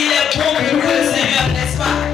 Il est bon pour que le Seigneur, n'est-ce pas?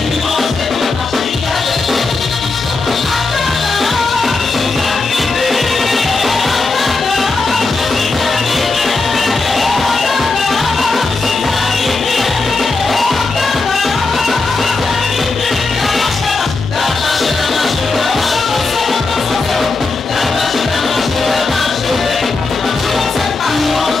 Oh,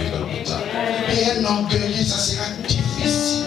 à Golgotha. Et un orgueilleux, ça sera difficile.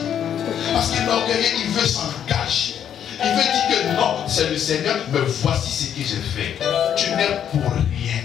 Parce que l'orgueilleux, il veut s'engager. Il veut dire que non, c'est le Seigneur, mais voici ce que j'ai fait. Tu n'es pour rien.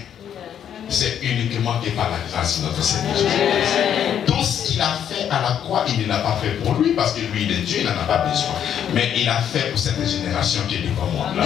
C'est uniquement que par la grâce de notre Seigneur Jésus-Christ. Tout ce qu'il a fait à la croix, il ne l'a pas fait pour lui, parce que lui, il est Dieu, il n'en a pas besoin. Mais il a fait pour cette génération qui est devant moi là,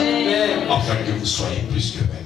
afin que vous soyez plus que vainqueurs.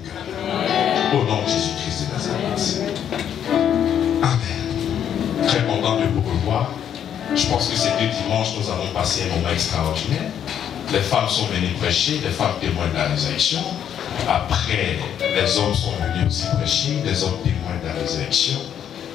Un moment extraordinaire. Les femmes sont venues prêcher, les femmes témoignent de la résurrection. Après, les hommes sont venus aussi prêcher, les hommes témoignent de la résurrection.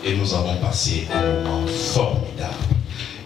Et nous avons passé un moment formidable.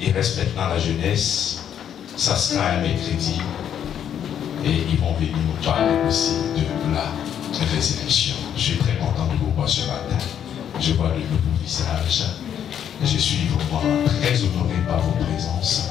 Il reste maintenant la jeunesse. Ça sera un mercredi. Et ils vont venir nous parler aussi de la résurrection. Je suis très content de vous voir ce matin. Je vois de nouveaux visages. Je suis vraiment très honoré par vos présences.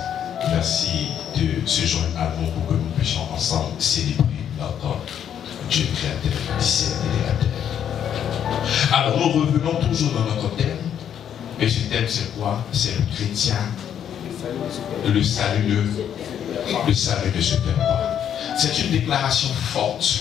Merci de se joindre à nous pour que nous puissions ensemble célébrer notre Dieu créateur, terre. Alors nous revenons toujours dans notre thème. Et ce thème c'est quoi? C'est le chrétien. Le salut le salut ne se perd pas. C'est une déclaration forte.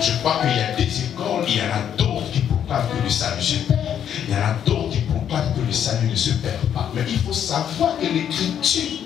Je crois qu'il y a des écoles, il y en a d'autres qui proclament que le salut se perd. Il y en a d'autres qui proclament que le salut ne se perd pas. Mais il faut savoir que l'écriture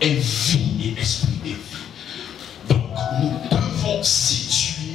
est vie et esprit et vie. Donc nous devons situer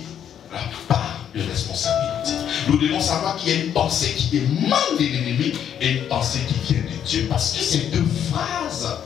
la part de responsabilité. Nous devons savoir qu'il y a une pensée qui émane de l'ennemi et une pensée qui vient de Dieu. Parce que ces deux phrases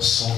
sont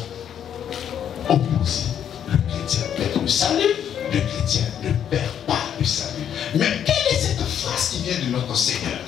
opposées. Le chrétien perd le salut, le chrétien ne perd pas le salut. Mais quelle est cette phrase qui vient de notre Seigneur?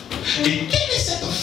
Et quelle est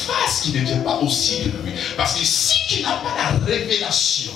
phrase qui ne vient pas aussi de lui Parce que si tu n'as pas la révélation,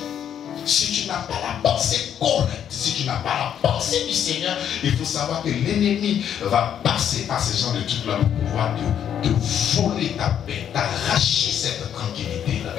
si tu n'as pas la pensée correcte, si tu n'as pas la pensée du Seigneur, il faut savoir que l'ennemi va passer par ces gens de toute leur pouvoir de voler ta paix, d'arracher cette tranquillité-là.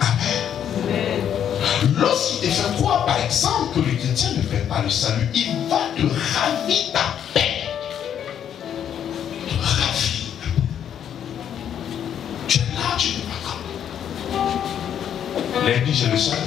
Amen. Lorsqu'il te fait croire, par exemple, que le chrétien ne fait pas le salut, il va te ravir ta Tu n'es pas comme. Lundi, j'ai le salut.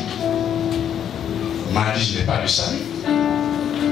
Mardi, je n'ai pas le salut.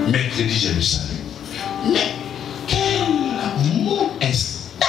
Mercredi, j'ai le salut. Mais quel monde instable.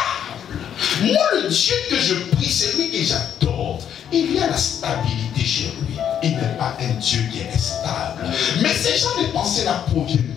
Moi, le Dieu que je prie, c'est lui que j'adore. Il y a la stabilité chez lui. Il n'est pas un Dieu qui est instable. Mais ces gens de pensées-là proviennent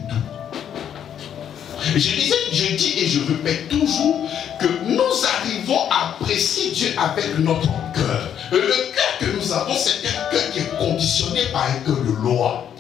je disais, je dis et je répète toujours que nous arrivons à apprécier Dieu avec notre cœur. Le cœur que nous avons, c'est un cœur qui est conditionné par un cœur de loi.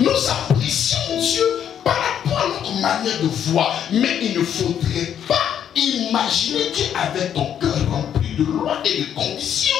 Nous apprécions Dieu par rapport à notre manière de voir. Mais il ne faudrait pas imaginer Dieu avec ton cœur rempli de lois et de conditions.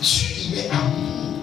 Dieu, il est amour.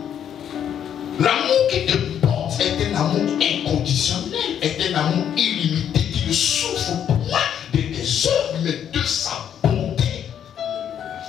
L'amour qui te est un amour inconditionnel, est un amour illimité qui ne souffre point de tes œuvres, mais de sa bonté.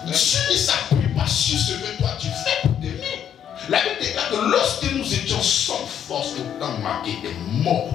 Dieu ne s'appuie pas sur ce que toi tu fais pour t'aimer. La Bible déclare que lorsque nous étions sans force, autant marqué était mort.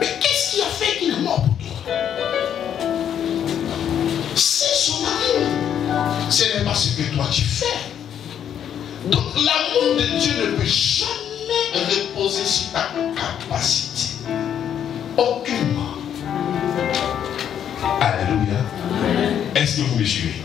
Mais qu'est-ce qui a fait qu'il est mort pour toi? C'est son amour. Ce n'est pas ce que toi tu fais. Donc l'amour de Dieu ne peut jamais reposer sur ta capacité. Aucunement. Alléluia. Est-ce que vous me suivez?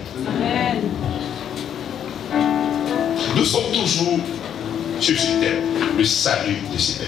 Nous sommes toujours sur ce thème, le salut de ces thème.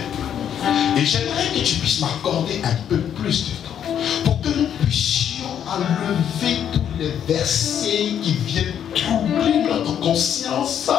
Et j'aimerais que tu puisses m'accorder un peu plus de temps pour que nous puissions enlever tous versets qui viennent troubler notre conscience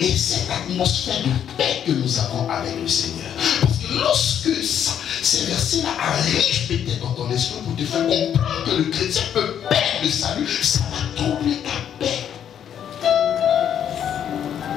et cette atmosphère de paix que nous avons avec le Seigneur. Parce que lorsque ça, ces versets-là arrivent peut-être dans ton esprit pour te faire comprendre que le chrétien peut perdre le salut, ça va troubler ta paix.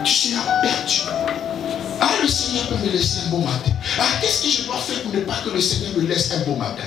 Tu seras perdu. Ah, le Seigneur peut me laisser un beau matin. Ah, qu'est-ce que je dois faire pour ne pas que le Seigneur me laisse un beau matin?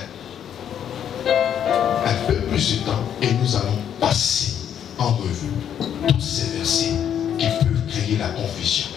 Un peu de temps et nous allons passer en revue tous ces versets qui peuvent créer la confusion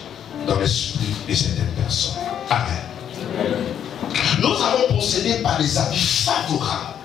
dans l'esprit de certaines personnes. Amen. Nous avons procédé par des avis favorables.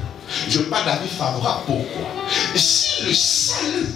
Je parle d'avis favorables pourquoi? Si le salut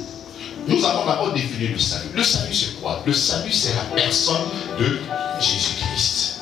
nous avons d'abord défini le salut. Le salut, c'est quoi? Le salut, c'est la personne de Jésus-Christ.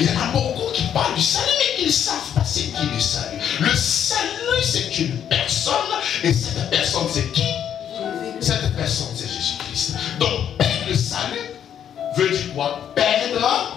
Il y en a beaucoup qui parlent du salut, mais qui ne savent pas c'est qui le salut. Le salut, c'est une personne, et cette personne, c'est qui? Cette personne, c'est Jésus-Christ. Donc, perdre le salut veut dire quoi? Perdre?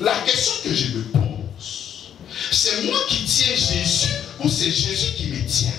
La question que je me pose, c'est moi qui tiens Jésus ou c'est Jésus qui me tient?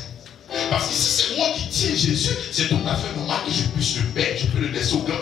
Parce que si c'est moi qui tiens Jésus, c'est tout à fait normal que je puisse le perdre. Je peux le laisser au grand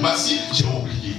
Mais si j'ai oublié.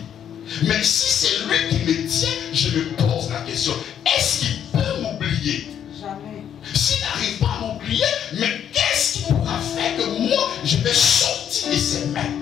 Mais si c'est lui qui me tient, je me pose la question, est-ce qu'il peut m'oublier? Jamais. S'il n'arrive pas à m'oublier, mais qu'est-ce qui pourra faire que moi, je vais sortir de ses mains?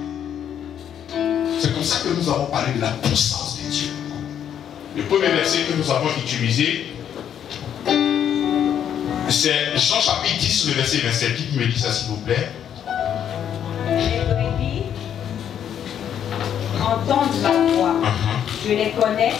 C'est comme ça que nous avons parlé de la puissance de Dieu. Le premier verset que nous avons utilisé, c'est Jean chapitre 10, le verset 27. Qui me dit ça, s'il vous plaît? Entendent ma voix. Uh-huh. Je les connais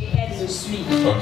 et elles me suivent. Uh-huh.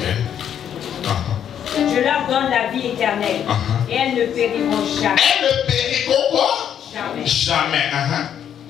Je leur donne la vie éternelle uh-huh. et elles ne périront jamais. Elles ne périront quoi Jamais. Jamais.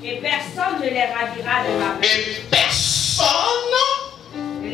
Et personne ne les ravira de ma paix. Et personne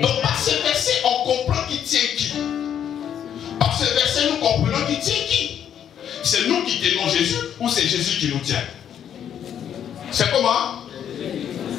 Donc par ce verset, on comprend qui tient qui. Par ce verset, nous comprenons qui tient qui. C'est nous qui tenons Jésus ou c'est Jésus qui nous tient? C'est comment?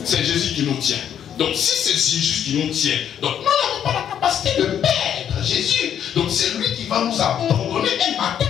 C'est Jésus qui nous tient. Donc si c'est Jésus qui nous tient, donc nous n'avons pas la capacité de perdre Jésus. Donc c'est lui qui va nous abandonner un matin.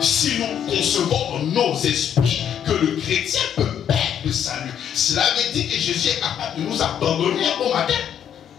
Si nous concevons dans nos esprits que le chrétien peut perdre le salut, cela veut dire que Jésus est capable de nous abandonner bon matin.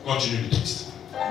Continue le texte.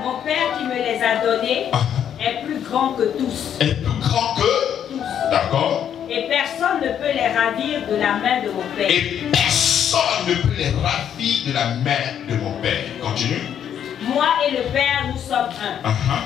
Mon Père qui me les a donnés ah est plus grand que tous. Est plus grand que tous. D'accord. Et personne ne peut les ravir de la main de mon Père. Et personne ne peut les ravir de la main de mon Père. Continue. Moi et le Père, nous sommes un. Uh-huh.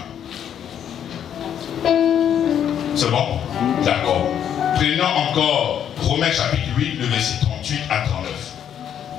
C'est bon? D'accord. Prenons encore Romains chapitre 8, le verset 38 à 39.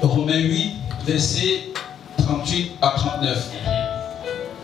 Romains 8, verset 38 à 39.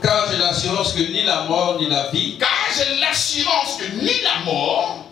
Car j'ai l'assurance que ni la mort ni la vie. Car j'ai l'assurance que ni la mort,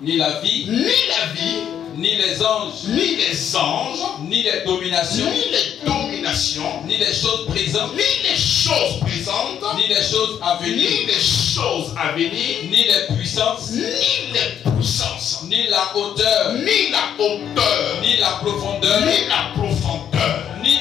ni la vie, ni la vie, ni les anges, ni les anges, ni les dominations, ni les dominations, ni les choses présentes, ni les choses présentes, ni les choses à venir, ni les choses à venir, ni les puissances, ni les puissances, ni la hauteur, ni la hauteur, ni la profondeur, ni la profondeur,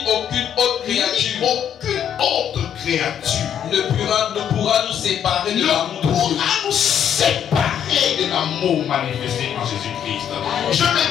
aucune autre créature, aucune autre créature ne pourra, ne pourra nous séparer de l'amour de Dieu. pourra nous séparer de l'amour manifesté en Jésus-Christ. Je me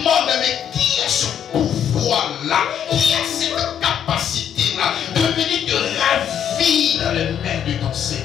demande, mais qui a ce pouvoir-là? Qui a cette capacité-là de venir te ravir dans les mains de ton Seigneur?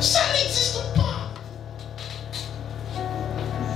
Ça n'existe pas.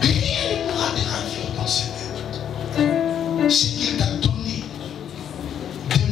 Rien ne pourra te ravir ton Seigneur. Ce qu'il t'a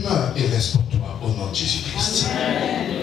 demeure et reste pour toi au nom de Jésus-Christ.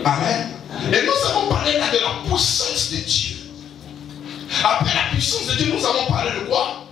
Amen. Et nous avons parlé là de la puissance de Dieu. Après la puissance de Dieu, nous avons parlé de quoi?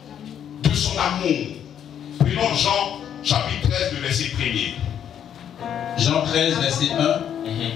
De son amour. Prenons Jean chapitre 13, le verset 1 Jean 13, verset 1. Mhm.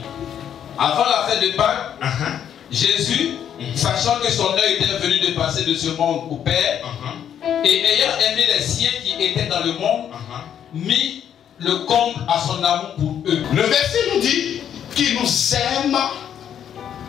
Avant la fête de Pâques, uh-huh. Jésus, mhm. sachant que son œil était venu de passer de ce monde au Père, uh-huh. et ayant aimé les siens qui étaient dans le monde, uh-huh. mit le comble à son amour pour eux. Le verset nous dit qu'il nous aime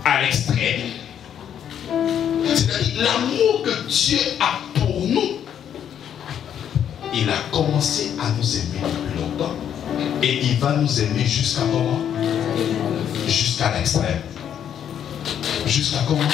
à l'extrême. C'est-à-dire l'amour que Dieu a pour nous. Il a commencé à nous aimer depuis longtemps. Et il va nous aimer jusqu'à comment? Jusqu'à l'extrême. Jusqu'à comment?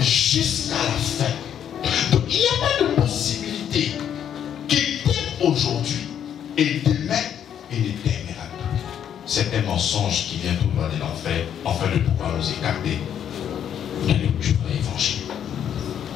Jusqu'à la fin. Donc il n'y a pas de possibilité qu'il t'aime aujourd'hui et demain il ne t'aimera plus. C'est un mensonge qui vient tout droit de l'enfer afin de pouvoir nous écarter de l'évangile.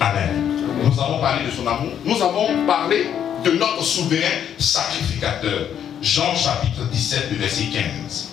Amen. Nous avons parlé de son amour. Nous avons parlé de notre souverain sacrificateur. Jean chapitre 17, verset 15.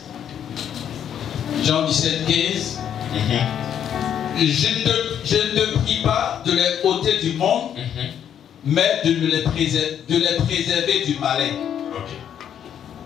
Jean 17, 15. je, ne, je, ne, prie pas de les ôter du monde, mhm. mais de les, préserver, de les préserver du malin.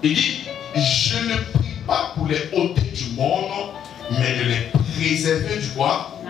Il dit, je ne prie pas pour les ôter du monde, mais de les préserver du quoi?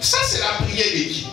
Ça, c'est la prière de qui?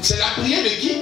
C'est la prière de qui?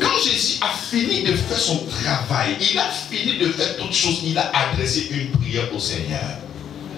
Quand Jésus a fini de faire son travail, il a fini de faire toutes choses, il a adressé une prière au Seigneur.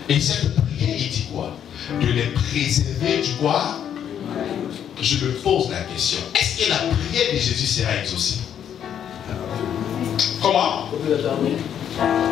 Et cette prière, il dit quoi? De les préserver du quoi? Je me pose la question. Est-ce que la prière de Jésus sera exaucée? Comment?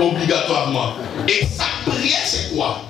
Obligatoirement. Et sa prière, c'est quoi?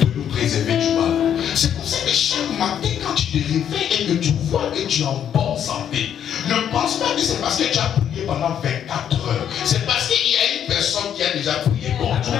De nous préserver du mal. C'est pour ça que chaque matin, quand tu te réveilles et que tu vois que tu es en bonne santé, ne pense pas que c'est parce que tu as prié pendant 24 heures. C'est parce qu'il y a une personne qui a déjà prié pour toi.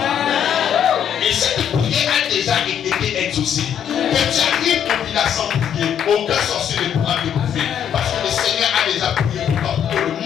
Et cette prière a déjà été exaucée. Que tu arrives au village sans prier, aucun sorcier ne pourra te bouffer.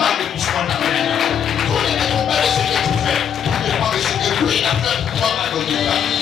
Ta vie.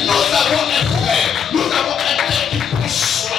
Nous avons un frère, nous avons un père qui prend soin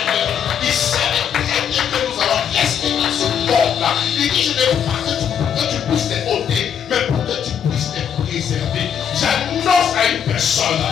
Il savait bien que nous allons rester dans ce monde-là. Il dit, je ne veux pas que tu, que tu puisses mais pour que tu puisses te préserver. J'annonce à une personne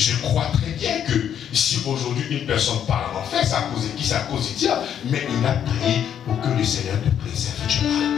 je crois très bien que si aujourd'hui une personne parle en fait, à cause qui? À cause diable. Mais il a prié pour que le Seigneur te préserve du mal.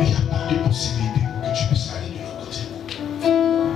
Il n'y a pas de possibilité pour que tu puisses aller de l'autre côté.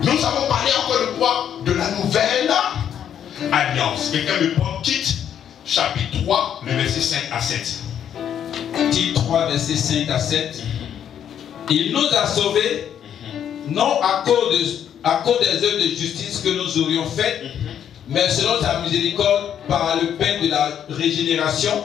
Nous avons parlé encore une fois de la nouvelle alliance. Quelqu'un me prend Tite, chapitre 3, le verset 5 à 7. Tite 3, verset 5 à 7. Il nous a sauvés, non à cause, de, à cause des œuvres de justice que nous aurions faites, mais selon sa miséricorde par le pain de la régénération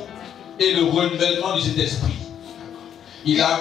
et le renouvellement du Saint-Esprit. Il a,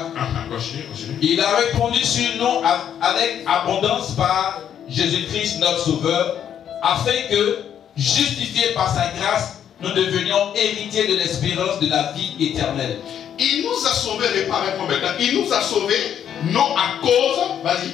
il a répondu sur nous avec abondance par Jésus-Christ notre Sauveur, afin que, justifiés par sa grâce, nous devenions héritiers de l'espérance de la vie éternelle. Il nous a sauvés, réparez-moi maintenant, il nous a sauvés non à cause, vas-y,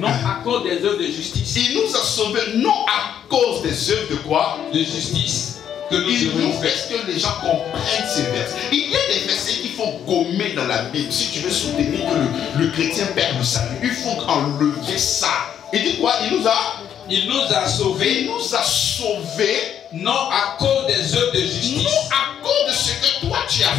non à cause des œuvres de justice. Il nous a sauvés non à cause des œuvres de quoi? De justice. que nous devons faire. Est-ce que les gens comprennent ces versets Il y a des versets qu'il faut gommer dans la Bible. Si tu veux soutenir que le, chrétien perd le salut, il faut enlever ça. Il dit quoi? Il nous a? Il nous a sauvés. Il nous a sauvés. Non à cause des œuvres de justice. Non à cause de ce que toi tu as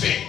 fait.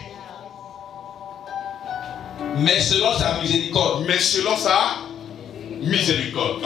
Mais selon sa miséricorde. Mais selon sa miséricorde.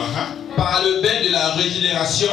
Par le bain de la régénération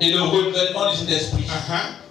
et le renouvellement du Saint-Esprit.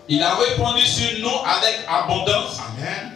Il a répondu sur nous avec abondance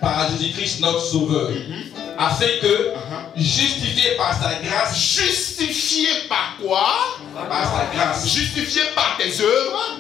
par Jésus-Christ notre Sauveur. Mm-hmm. Afin que, justifié par sa grâce. Justifié par quoi? Par sa grâce. Justifié par tes œuvres?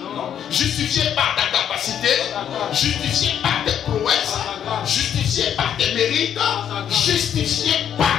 Justifié par ta capacité? Justifié par tes prouesses? Justifié par tes mérites? Justifié par.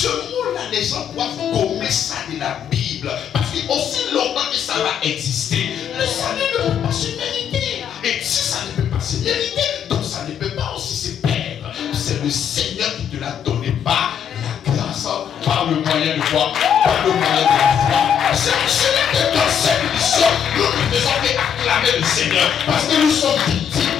Ce mot-là, les gens doivent gommer ça de la Bible. Parce que aussi longtemps que ça va exister, le salut ne peut pas se mériter. Et si ça ne peut pas se mériter, donc ça ne peut pas aussi se perdre. C'est le Seigneur qui te l'a donné par la grâce, par le moyen de quoi Par le moyen de la foi. C'est cela que dans cette mission, nous ne faisons qu'acclamer le Seigneur. Parce que nous sommes victimes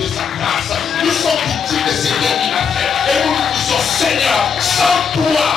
de sa grâce. Nous sommes victimes de a fait. Et nous nous disons, Seigneur, sans toi,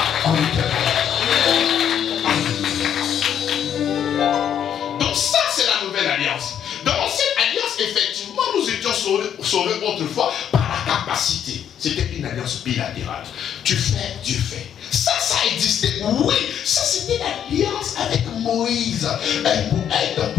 donc ça, c'est la nouvelle alliance. Dans cette alliance, effectivement, nous étions sauvés, autrefois par la capacité. C'était une alliance bilatérale. Tu fais, Dieu fait. Ça, ça existait. Oui, ça c'était l'alliance avec Moïse.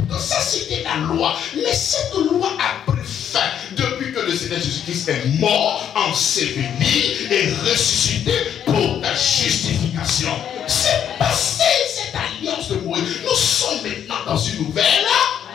Donc ça c'était la loi. Mais cette loi a pris fin depuis que le Seigneur Jésus-Christ est mort, enseveli et ressuscité pour ta justification. C'est passé cette alliance de Moïse. Nous sommes maintenant dans une nouvelle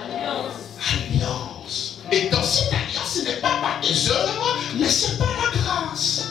alliance. alliance. Et dans cette alliance, ce n'est pas par des œuvres, mais c'est par la grâce.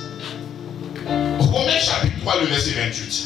Romains chapitre 3, le verset 28.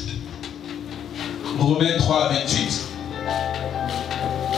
Romains 3, 28.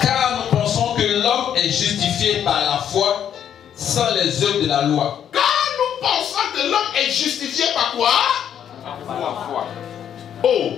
Car nous pensons que l'homme est justifié par la foi sans les œuvres de la loi. Car nous pensons que l'homme est justifié par quoi? Par la foi. Oh.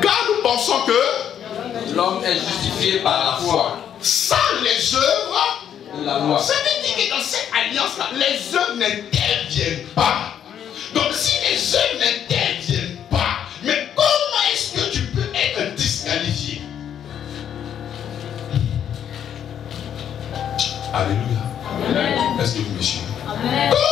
Car nous pensons que l'homme est justifié par la foi. Sans les œuvres de la loi. Ça veut dire que dans cette alliance-là, les œuvres n'interviennent pas.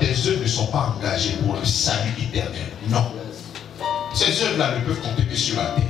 Tes œuvres ne sont pas engagées pour le salut éternel. Non. Ces œuvres-là ne peuvent compter que sur la terre.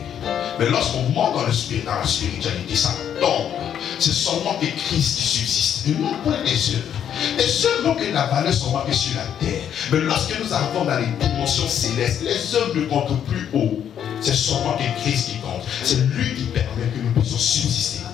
Mais lorsqu'on monte dans, le spirit, dans la spiritualité, ça tombe. C'est seulement que Christ qui subsiste. Non point des œuvres. Les œuvres que la valeur seulement que sur la terre. Mais lorsque nous arrivons dans les dimensions célestes, les œuvres ne comptent plus haut. C'est seulement que Christ qui compte. C'est lui qui permet que nous puissions subsister.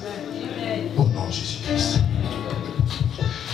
Au nom de Jésus-Christ.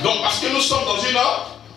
Donc, parce que nous sommes dans une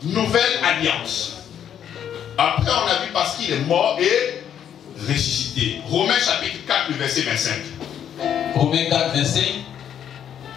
nouvelle alliance. Après, on a vu parce qu'il est mort et ressuscité. Romains chapitre 4, verset 25. Romains 4, 25.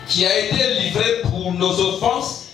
Qui a été livré pour nos offenses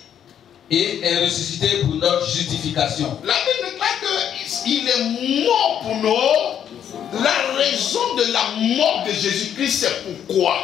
et est ressuscité pour notre justification. La Bible déclare qu'il est mort pour nous. La raison de la mort de Jésus-Christ, c'est pourquoi?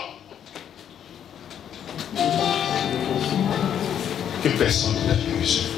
Que personne ne l'a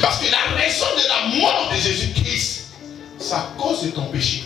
Parce que la raison de la mort de Jésus-Christ, c'est à cause de ton péché.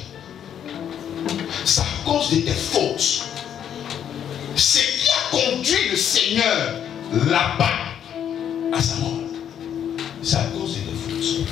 C'est à cause de tes fautes. Ce qui a conduit le Seigneur là-bas à sa mort, c'est à cause de tes fautes.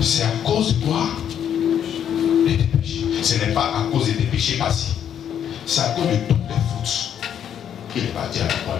C'est à cause de quoi De tes péchés. Ce n'est pas à cause de tes péchés passés. C'est à cause de toutes tes fautes qu'il est parti à la croix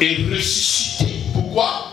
Et ressuscité. Pourquoi?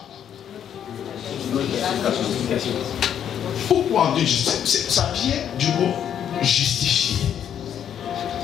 Pourquoi on dit Ça vient du mot justifier.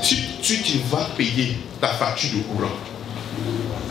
Si, tu vas payer ta facture de courant,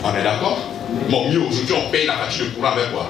on est d'accord? Bon, mieux, aujourd'hui, on paye la facture de courant avec quoi?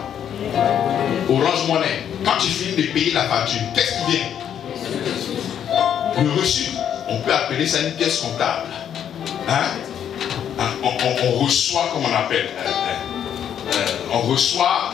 Orange Monnaie. Quand tu finis de payer la facture, qu'est-ce qui vient? Le reçu. On peut appeler ça une pièce comptable. hein, hein on, reçoit, comme on appelle, on reçoit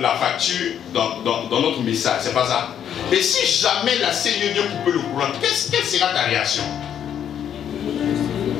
la, facture dans, notre message. C'est pas ça? Et si jamais la Seigneur vient couper le courant, quelle sera ta réaction?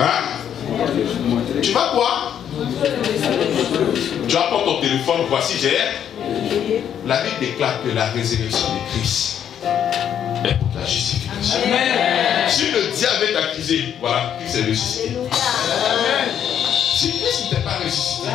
Hein? Tu vas quoi? Tu apportes ton téléphone, voici j'ai. La Bible déclare que la résurrection de Christ est pour la justification. Si le diable avait accusé, voilà, Christ est ressuscité. Si Christ n'était pas ressuscité,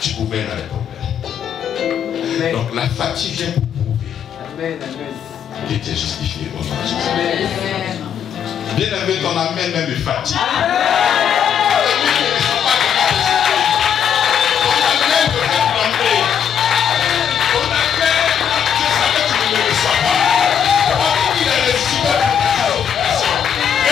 tu pouvais les problèmes. Donc la fatigue vient pour prouver qu'il était justifié au nom de Jésus. Bien aimé, ton amen même est fatigue. Nous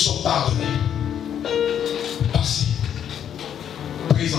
sommes pardonnés. Passé, présent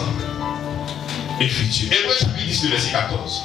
et futur. Hébreu chapitre 10, verset 14.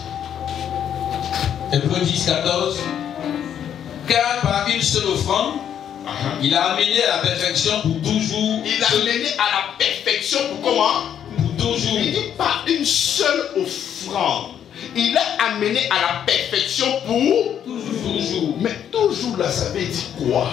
Hébreu 10, 14. Car par une seule offrande, uh-huh. il a amené à la perfection pour toujours. Il a amené à la perfection pour comment? Pour toujours. Il dit par une seule offrande il a amené à la perfection pour toujours là, ça veut dire quoi?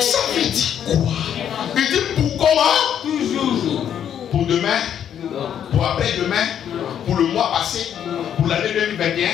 Ça veut dire quoi? Il dit pour comment? Toujours. Pour demain? Pour après-demain? Pour le mois passé? Pour l'année 2021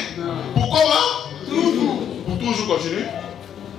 Pour comment? Toujours. Pour toujours, continue.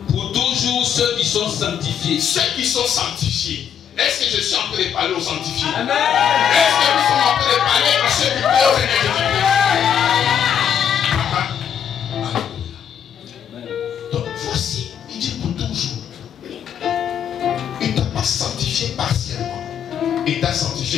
Pour toujours ceux qui sont sanctifiés. Ceux qui sont sanctifiés. Est-ce que je suis en train de parler aux sanctifiés? Est-ce que nous sommes en train de parler à ceux qui croient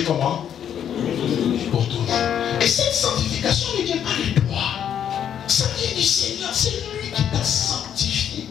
t'a comment toujours. Et cette sanctification ne vient pas de toi. Ça vient du Seigneur. C'est lui qui t'a sanctifié.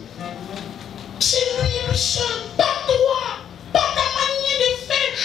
C'est lui le seul, pas toi.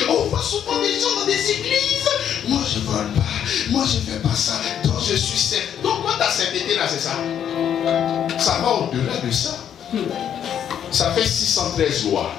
On voit souvent des gens dans des églises. Moi, je ne vole pas. Moi, je ne fais pas ça. Donc, je suis saint. Donc, quoi ta sainteté là, c'est ça Ça va au-delà de ça. Ça fait 613 lois.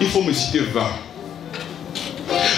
Il faut me citer 20.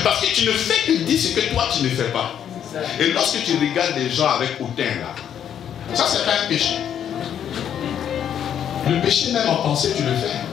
Parce que tu ne fais que dire ce que toi, tu ne fais pas. Et lorsque tu regardes des gens avec autant là, ça, c'est pas un péché. Le péché, même en pensée, tu le fais.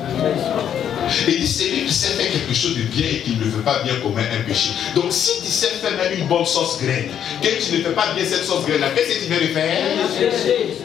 Et dit, c'est lui qui sait faire quelque chose de bien et qui ne veut pas bien commettre un péché. Donc si tu sais faire même une bonne sauce graine, que tu ne fais pas bien cette sauce graine-là, qu'est-ce que tu viens de faire?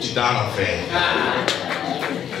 Tu t'en en enfer.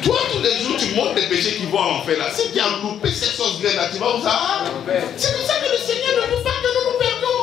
Toi, tous les jours, tu montres les péchés qui vont en enfer là. Si tu as loupé cette sauce graine-là, tu vas où ça? C'est pour ça que le Seigneur ne veut pas que nous nous perdons.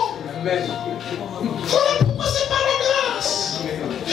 Voilà pourquoi c'est pas la grâce.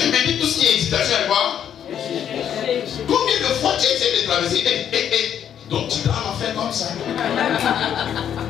Mais dis tout ce qui est hésitation, quoi Combien de fois tu essaies de traverser? Donc tu dois en faire comme ça.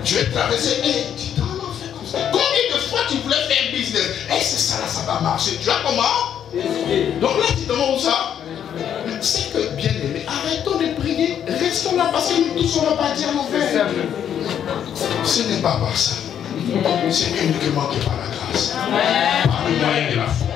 tu es traversé et tu dois en faire comme ça. Combien de fois tu voulais faire un business? Et eh, c'est ça là, ça va marcher. Tu vois comment? Donc là, tu demandes ça. C'est que, bien aimé, arrêtons de prier. Restons là parce que nous tous, on ne va pas dire l'enfer. Ce n'est pas par ça. C'est uniquement que par la grâce. Par le moyen de la foi.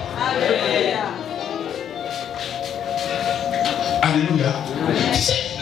Alléluia.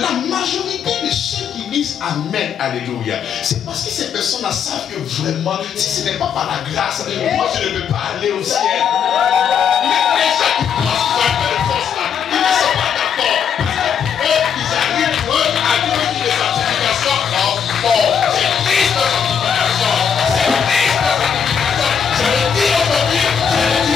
La majorité de ceux qui disent Amen, Alléluia, c'est parce que ces personnes savent que vraiment, si ce n'est pas par la grâce, moi je ne peux pas aller au ciel. Mais les gens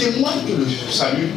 qui témoignent que le salut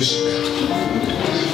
se perd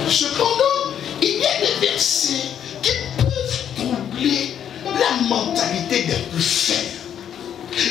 Cependant, il y a des versets qui peuvent troubler la mentalité des plus faibles.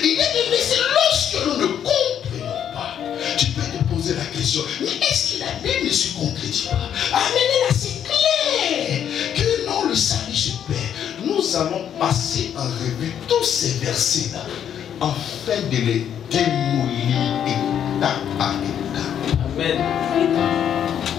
Il y a des versets, lorsque nous ne comprenons pas, tu peux te poser la question, mais est-ce que la Bible ne se contredit pas? Ah, mais là, c'est clair que non, le salut se perd. Nous allons passer en revue tous ces versets-là, afin de les démolir étape par étape. Amen.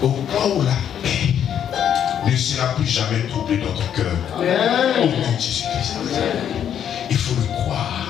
Au point où la paix ne sera plus jamais troublée dans ton cœur. Au nom de Jésus-Christ. Il faut le croire.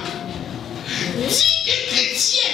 Si que chrétien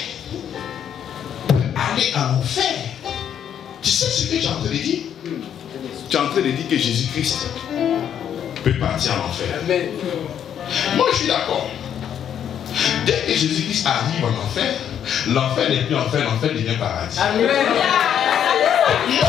peut aller en enfer, tu sais ce que j'ai en train de dire? Tu es en train de dire que Jésus-Christ peut partir en enfer. Moi, je suis d'accord. Dès que Jésus-Christ arrive en enfer, l'enfer n'est plus enfer, l'enfer devient paradis. Amen. Moi,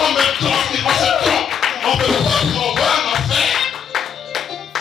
on me trompe, on se trompe. On me trompe, on va en enfer.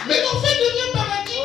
Mais l'enfer devient paradis.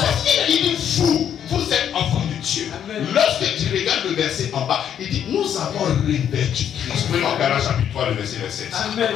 Parce qu'il est fou. Vous êtes enfant de Dieu. Lorsque tu regardes le verset en bas, il dit Nous avons revêtu Christ. Prenons Galates chapitre 3, le verset 27. Amen.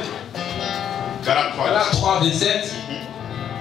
Galates 3, Galates 3 27.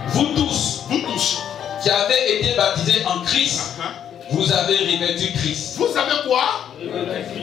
Vous tous, vous tous, qui avez été baptisés en Christ, uh-huh. vous avez revêtu Christ. Vous savez quoi?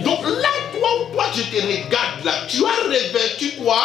Donc là, toi ou toi, je te regarde là, tu as revêtu quoi?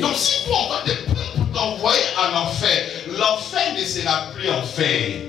Donc si toi, on va te prendre pour t'envoyer en enfer, l'enfer ne sera plus enfer.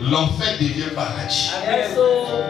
L'enfer devient paradis.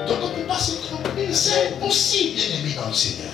Donc on ne peut pas se tromper. C'est possible, bien aimé dans le Seigneur.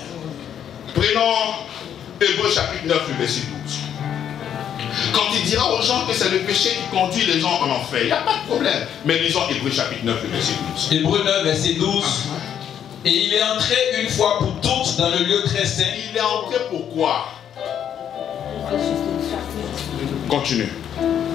Prenons Hébreu chapitre 9, verset 12. Quand il dira aux gens que c'est le péché qui conduit les gens en enfer, il n'y a pas de problème. Mais lisons Hébreu chapitre 9, verset 12. Hébreu 9, verset 12. Et il est entré une fois pour toutes dans le lieu très saint. Il est entré pourquoi Continue.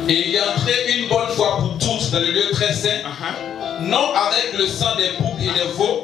Et il est entré une bonne fois pour toutes dans le lieu très saint, uh-huh. non avec le sang des boucs et des veaux,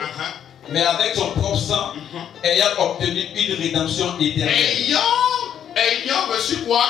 mais avec son propre sang, uh-huh. ayant obtenu une rédemption éternelle. Ayant, ayant reçu quoi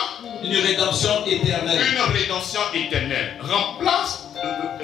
Une rédemption éternelle. Une rédemption éternelle. Remplace,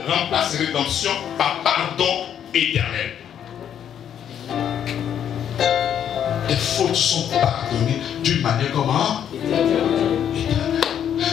remplace rédemption par pardon éternel. Les fautes sont pardonnées d'une manière comment? Éternelle.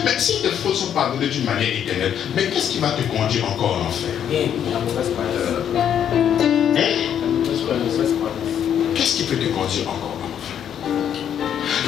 Mais si tes fautes sont pardonnées d'une manière éternelle, mais qu'est-ce qui va te conduire encore en enfer hein? Qu'est-ce qui peut te conduire encore?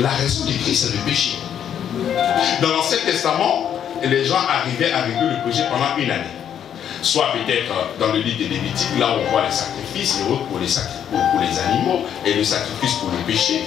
La raison du Christ, c'est le péché. Dans l'Ancien Testament, les gens arrivaient à régler le péché pendant une année. Soit peut-être dans le livre des Lévitiques, là on voit les sacrifices, et autres pour les, pour les animaux, et le sacrifice pour le péché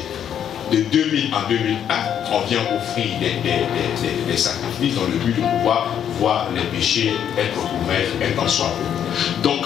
de 2000 en 2001, on vient offrir des, sacrifices dans le but de pouvoir voir les péchés être couverts, être en soi. Donc,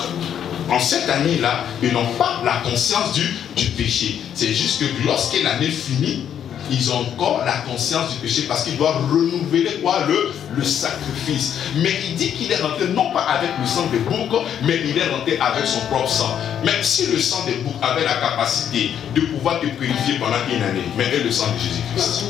en cette année-là, ils n'ont pas la conscience du, du péché. C'est juste que lorsque l'année finit, ils ont encore la conscience du péché parce qu'ils doivent renouveler quoi le, le sacrifice. Mais il dit qu'il est rentré non pas avec le sang des boucs, mais il est rentré avec son propre sang. Même si le sang des boucs avait la capacité de pouvoir te purifier pendant une année, mais le sang de Jésus-Christ.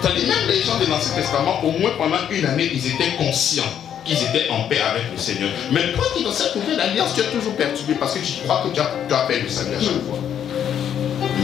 C'est-à-dire même les gens de l'Ancien Testament, au moins pendant une année, ils étaient conscients qu'ils étaient en paix avec le Seigneur. Mais toi qui dans cette nouvelle alliance, tu es toujours perturbé parce que tu crois que tu as, tu as le Seigneur à chaque fois.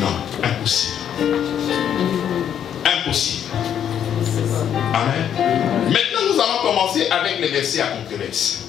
Non, impossible. Impossible. Amen. Maintenant, nous allons commencer avec les versets à complexe.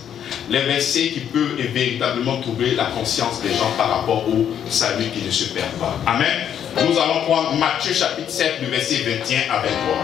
Les versets qui peuvent véritablement trouver la conscience des gens par rapport au salut qui ne se perd pas. Amen. Nous allons prendre Matthieu chapitre 7, le verset 21 avec toi.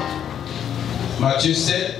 Matthieu 7,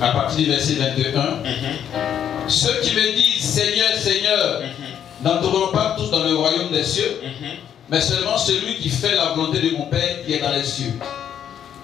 à partir du verset 21. Mhm. Ceux qui me disent Seigneur, Seigneur, mm n'entreront pas tous dans le royaume des cieux, mhm mais seulement celui qui fait la volonté de mon Père qui est dans les cieux.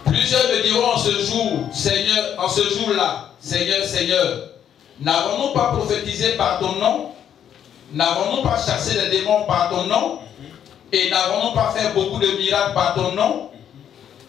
Plusieurs me diront en ce jour, Seigneur, en ce jour-là, Seigneur, Seigneur, n'avons-nous pas prophétisé par ton nom? N'avons-nous pas chassé les démons par ton nom? Et n'avons-nous pas fait beaucoup de miracles par ton nom?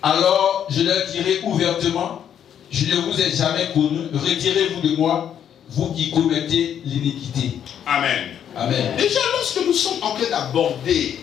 Alors je leur dirai ouvertement, je ne vous ai jamais connu, retirez-vous de moi, vous qui commettez l'iniquité. Amen. Amen. Déjà, lorsque nous sommes en train d'aborder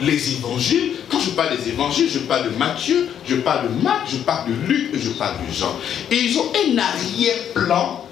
les évangiles, quand je parle des évangiles, je parle de Matthieu, je parle de Marc, je parle de Luc et je parle de Jean. Et ils ont un arrière-plan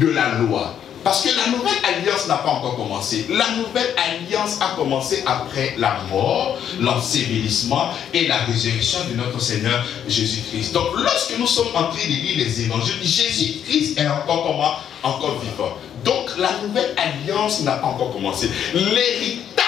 de la loi. Parce que la nouvelle alliance n'a pas encore commencé. La nouvelle alliance a commencé après la mort, l'ensevelissement et la résurrection de notre Seigneur Jésus-Christ. Donc lorsque nous sommes en train de lire les évangiles, Jésus-Christ est encore Encore vivant. Donc la nouvelle alliance n'a pas encore commencé. L'héritage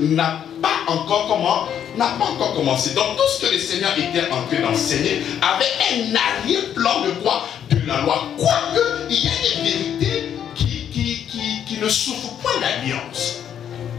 n'a pas encore comment n'a pas encore commencé. Donc tout ce que le Seigneur était en train d'enseigner avait un arrière-plan de quoi De la loi. Quoique il y a des vérités qui, qui, qui, ne souffrent pas d'alliance.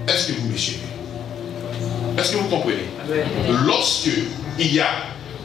Est-ce que vous me suivez? Est-ce que vous comprenez? Lorsque il y a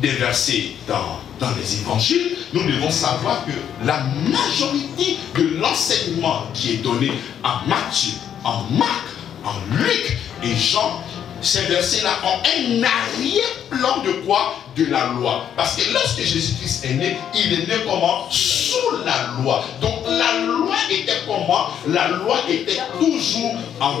des versets dans, dans les évangiles, nous devons savoir que la majorité de l'enseignement qui est donné en Matthieu, en Marc, en Luc et Jean ces versets-là ont un arrière-plan de quoi? De la loi. Parce que lorsque Jésus-Christ est né, il est né comment? Sous la loi. Donc la loi était comment? La loi était toujours en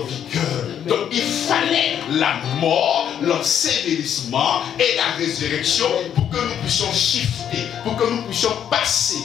vigueur. Donc il fallait la mort, l'ensevelissement et la résurrection pour que nous puissions shifter, pour que nous puissions passer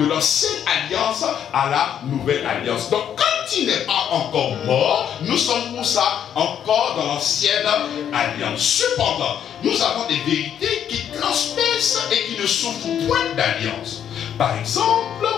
de l'ancienne alliance à la nouvelle alliance. Donc quand il n'est pas encore mort, nous sommes pour ça encore dans l'ancienne alliance. Cependant, nous avons des vérités qui transpercent et qui ne souffrent point d'alliance. Par exemple,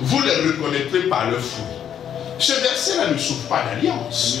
vous les reconnaîtrez par le fruit. Ce verset-là ne souffre pas d'alliance.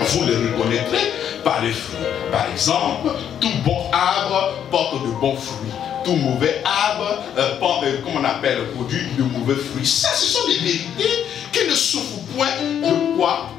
Vous les reconnaîtrez par les fruits. Par exemple, tout bon arbre porte de bons fruits tout mauvais arbre, euh, euh, comme on appelle, produit de mauvais fruits. Ça, ce sont des vérités qui ne souffrent point de quoi?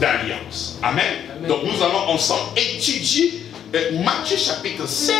D'alliance. Amen. Donc nous allons ensemble étudier euh, Matthieu chapitre 7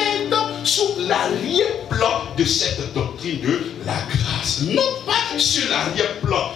sur l'arrière-plan de cette doctrine de la grâce. Non pas sur l'arrière-plan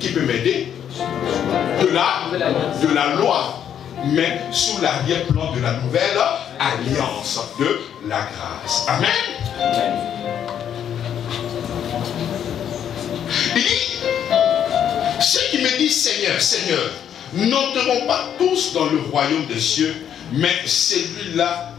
qui peut m'aider de la, de la loi mais sous l'arrière-plan de la nouvelle alliance de la grâce. Amen. Il dit, ceux qui me disent Seigneur, Seigneur, n'entreront pas tous dans le royaume des cieux, mais celui-là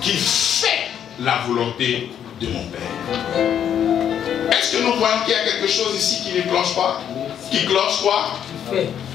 qui fait la volonté de mon Père. Est-ce que nous voyons qu'il y a quelque chose ici qui ne cloche pas? Qui cloche quoi?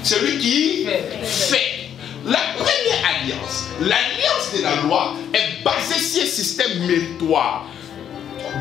Celui qui fait. La première alliance, l'alliance de la loi, est basée sur un système méritoire.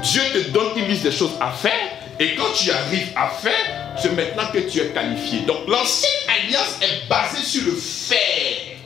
Dieu te donne une liste de choses à faire et quand tu arrives à faire, c'est maintenant que tu es qualifié. Donc l'ancienne alliance est basée sur le faire,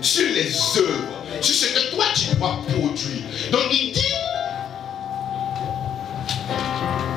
sur les œuvres, sur ce que toi tu dois produire. Donc il dit,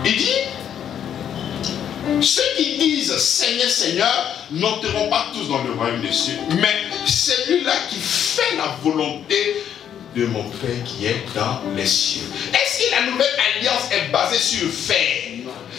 il dit, ceux qui disent Seigneur, Seigneur n'entreront pas tous dans le royaume des cieux, mais celui-là qui fait la volonté de mon Père qui est dans les cieux. Est-ce que la nouvelle alliance est basée sur le faire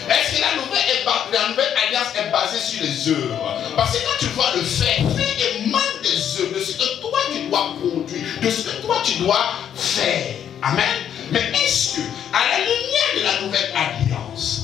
Est-ce que la nouvelle, alliance est basée sur les œuvres? Parce que quand tu vois le faire, faire émane des œuvres, de ce que toi tu dois produire, de ce que toi tu dois faire. Amen. Mais est-ce que, à la lumière de la nouvelle alliance,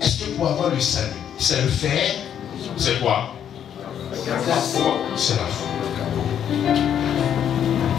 est-ce que pour avoir le salut, c'est le faire C'est quoi C'est la foi.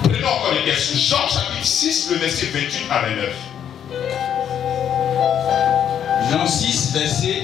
Prenons encore les questions. Jean chapitre 6, le verset 28 à 29. Jean 6, verset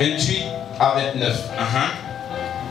28 à 29. Uh-huh.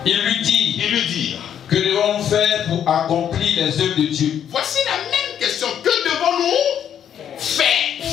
Il lui dit, il lui dit, que devons-nous faire pour accomplir les œuvres de Dieu? Voici la même question. Que devons-nous faire?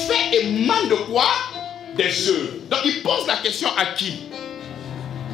Faire émane de quoi? Des œuvres. Donc il pose la question à qui?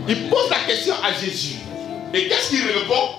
Il pose la question à Jésus. Et qu'est-ce qu'il répond?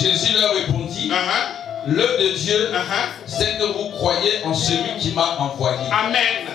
Jésus leur répondit, uh-huh. l'œuvre de Dieu, uh-huh. c'est que vous croyez en celui qui m'a envoyé. Amen.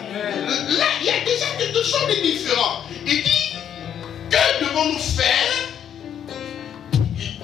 Là, il y a déjà quelque chose de différent. Il dit, que devons-nous faire?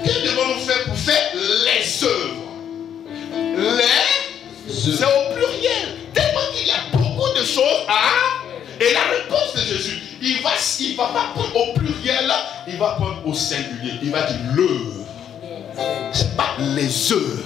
Que devons-nous faire pour faire les œuvres Les C'est au pluriel. Tellement qu'il y a beaucoup de choses à et la réponse de Jésus, il va, il va pas prendre au pluriel, il va prendre au singulier. Il va dire l'œuvre. C'est pas les œuvres.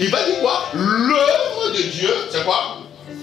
Il va dire quoi? L'œuvre de Dieu, c'est quoi?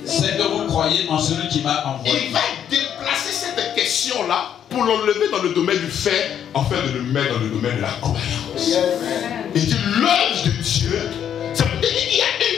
C'est que vous croyez en celui qui m'a envoyé. Il va déplacer cette question-là pour l'enlever dans le domaine du fait, en fait de le mettre dans le domaine de la croyance. Il dit l'œuvre de Dieu,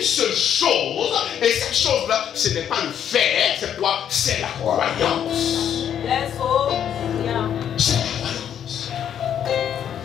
seule chose, et cette chose-là, ce n'est pas le fait, c'est quoi? C'est la croyance. C'est la croyance.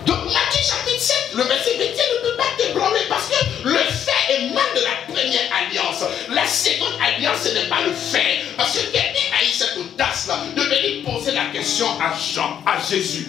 Donc Matthieu chapitre 7, le verset 21 ne peut pas te parce que le fait est mal de la première alliance. La seconde alliance, ce n'est pas le fait. Parce que quelqu'un a eu cette audace-là de venir poser la question à Jean, à Jésus.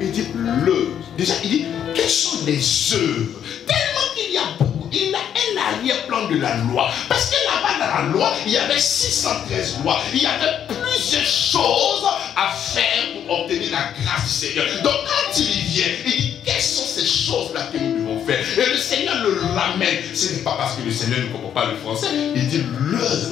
Il dit le. Déjà, il dit quelles sont les œuvres? Tellement qu'il y a beaucoup. Il a un arrière-plan de la loi. Parce que là-bas, dans la loi, il y avait 613 lois. Il y avait plusieurs choses à faire pour obtenir la grâce du Seigneur. Donc, quand il y vient, il dit quelles sont ces choses-là que nous devons faire? Et le Seigneur le ramène. Ce n'est pas parce que le Seigneur ne comprend pas le français. Il dit l'œuvre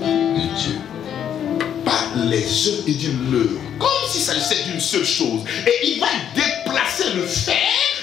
de Dieu pas les œuvres, il dit l'œuvre. Comme s'il s'agissait d'une seule chose. Et il va déplacer le fait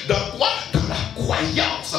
dans quoi? Dans la croyance.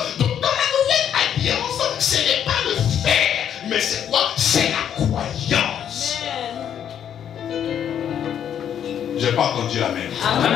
Alliance, ce n'est pas le fait, mais c'est quoi? C'est la croyance. Je n'ai pas entendu Amen. Amen.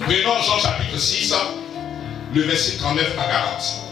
Prenons Jean chapitre 6, le verset 39 à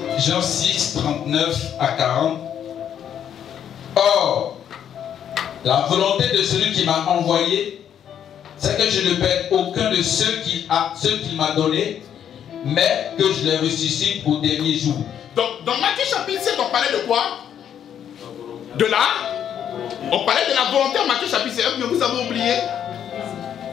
40. Jean 6, 39 à 40. Or, la volonté de celui qui m'a envoyé, c'est que je ne perds aucun de ceux qu'il qui m'a donné, mais que je les ressuscite au dernier jour. Donc, dans Matthieu chapitre 7, on parlait de quoi? De là On parlait de la volonté en Matthieu chapitre 7, mais vous avez oublié.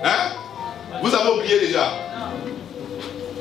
Hein? Vous avez oublié déjà.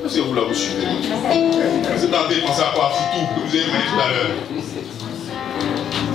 Est-ce que vous l'avez suivi? Vous êtes en train de penser à quoi Foutou, que vous avez vu tout à l'heure.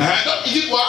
Hein? Donc, il dit quoi?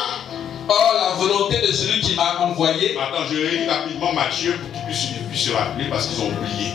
Or, la volonté de celui qui m'a envoyé. Attends, je vais rapidement Matthieu pour qu'ils puissent, se rappeler parce qu'ils ont oublié.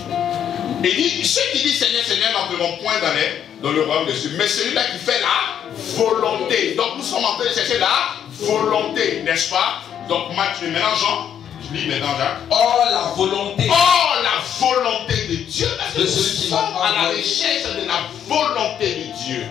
Il dit Ceux qui disent Seigneur, Seigneur n'entreront point dans, les, dans le royaume de Dieu. Mais celui-là qui fait la volonté. Donc, nous sommes en train de chercher la volonté, n'est-ce pas? Donc, Matthieu, maintenant Jean. Je lis maintenant Jacques. Or, la volonté. Or, la volonté de Dieu. Parce que de celui qui sommes à la recherche de la volonté de Dieu.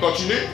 Continuez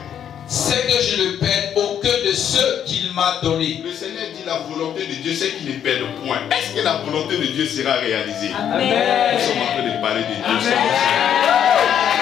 c'est que je ne perds aucun de ceux qu'il m'a donné. Le Seigneur dit la volonté de Dieu, c'est qu'il ne perd point. Est-ce que la volonté de Dieu sera réalisée? Amen. Nous sommes en train de parler de Dieu. Amen.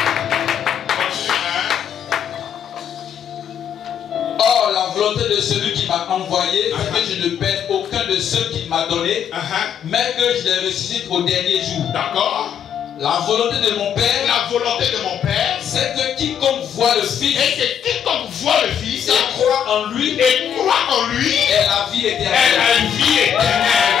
Volonté de celui qui m'a envoyé, c'est que je ne perds aucun de ceux qu'il m'a donné, uh-huh. mais que je les ressuscite au dernier jour. D'accord la volonté de mon Père, la volonté de mon Père, c'est que quiconque voit le Fils, et que quiconque voit le Fils, et croit en lui, et croit en lui, et la vie éternelle. Elle a une vie éternelle.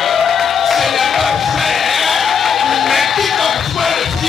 C'est la frère, mais quiconque voit le Fils,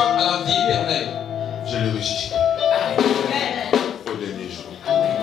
à la vie éternelle je le ressuscite. Au dernier jour.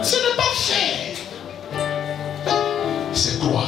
Ce n'est pas fait. C'est quoi?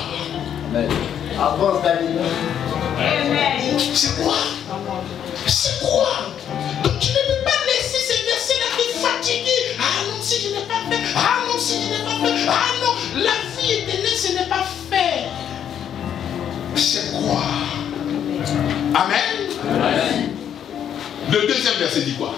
C'est quoi? C'est quoi? Donc tu ne peux pas laisser ces versets-là te fatiguer. Ah non, si je n'ai pas fait. Ah non, si je n'ai pas fait. Ah non, la vie éternelle, ce n'est pas fait. C'est quoi? Amen. Le deuxième verset dit quoi?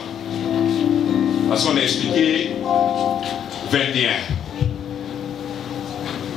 Parce qu'on a expliqué 21.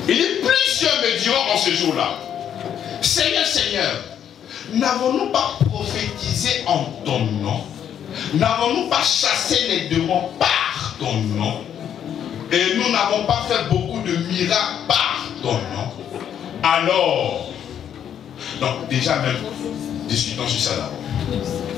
Il dit plusieurs me diront en ce jour-là, Seigneur, Seigneur, n'avons-nous pas prophétisé en ton nom? N'avons-nous pas chassé les démons par ton nom? Et nous n'avons pas fait beaucoup de miracles par ton nom Alors, donc déjà même, discutons sur ça d'abord.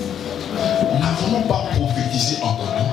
N'avons-nous pas prophétisé en ton nom.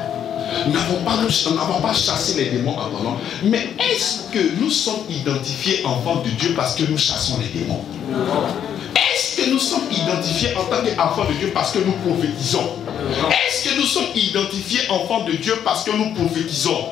Nous n'avons pas, chassé les démons en nom. Mais est-ce que nous sommes identifiés enfants de Dieu parce que nous chassons les démons? Est-ce que nous sommes identifiés en tant qu'enfants de Dieu parce que nous prophétisons? Est-ce que nous sommes identifiés enfants de Dieu parce que nous prophétisons?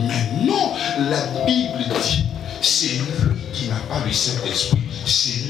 Mais non, la Bible dit, c'est lui qui n'a pas le Saint-Esprit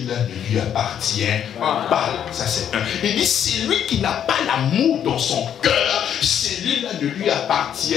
celui-là ne lui appartient pas. Ça, c'est un. Il dit, celui qui n'a pas l'amour dans son cœur, celui-là ne lui appartient.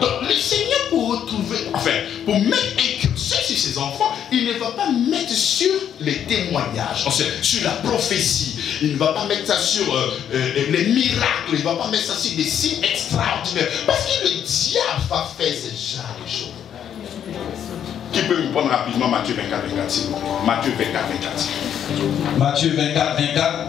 Donc, le Seigneur, pour retrouver, enfin, pour mettre un curseur sur ses enfants, il ne va pas mettre sur les témoignages, sur la prophétie. Il ne va pas mettre ça sur euh, euh, les miracles. Il ne va pas mettre ça sur des signes extraordinaires. Parce que le diable va faire ce genre de choses. Qui peut me prendre rapidement Matthieu 24, 24, s'il vous plaît? Matthieu 24, 24. Matthieu 24, 24.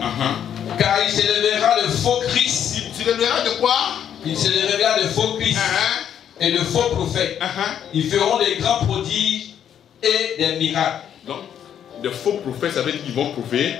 Uh-huh. Car il s'élèvera de faux Christ. Il s'élèvera de quoi? Il s'élèvera de faux Christ. Uh-huh et de faux prophètes. Uh-huh. Ils feront des grands prodiges et des miracles. Donc, de faux prophètes, ça veut dire qu'ils vont prouver.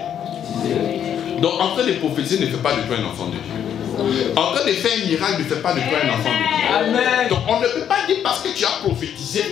Donc, en train de prophétiser ne fait pas de toi un enfant de Dieu. En train de faire un miracle ne fait pas de toi un enfant de Dieu. Amen. Donc, on ne peut pas dire parce que tu as prophétisé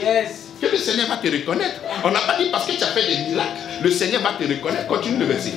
que le Seigneur va te reconnaître. On n'a pas dit parce que tu as fait des miracles, le Seigneur va te reconnaître. Continue le verset.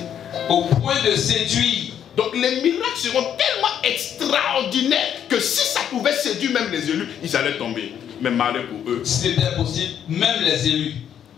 Au point de séduire donc les miracles seront tellement extraordinaires que si ça pouvait séduire même les élus, ils allaient tomber. Mais malheur pour eux. C'était impossible, même les élus.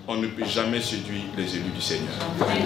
On ne peut jamais séduire les élus du Seigneur.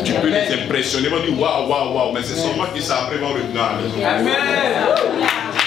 Tu peux les impressionner, ils vont dire waouh, waouh, waouh, mais c'est seulement qu'ils savent après vont revenir à la maison. Amen.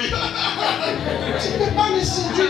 Tu ne peux pas les séduire.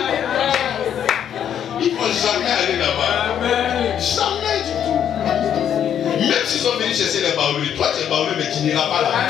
Ils ne vont jamais aller là-bas. Jamais du tout. Même s'ils sont venus chercher les baoulés, toi tu es baoulé, mais tu n'iras pas là-bas.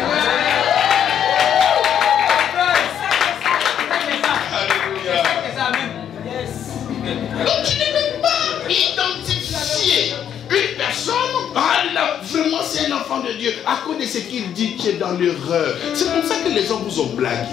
Donc tu ne peux pas identifier une personne. Vraiment c'est un enfant de Dieu. À cause de ce qu'il dit qui est dans l'erreur. C'est comme ça que les gens vous ont blagué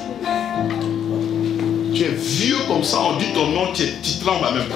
tu es vieux comme ça, on dit ton nom, tu, tu trembles en même temps.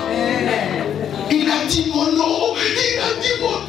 Il a dit mon nom, il a dit mon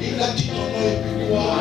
Il a dit ton nom et puis quoi?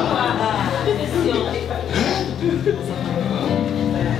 Hein?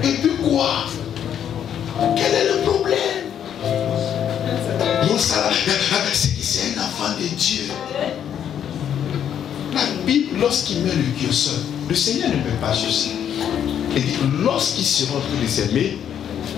Et puis quoi? Quel est le problème? Non, ça, c'est un enfant de Dieu. Lorsqu'il met le curseur, le Seigneur ne peut pas juste. Il dit, lorsqu'il sera en train de s'aimer,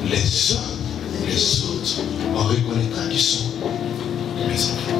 les uns les autres, on reconnaîtra qu'ils sont mes enfants.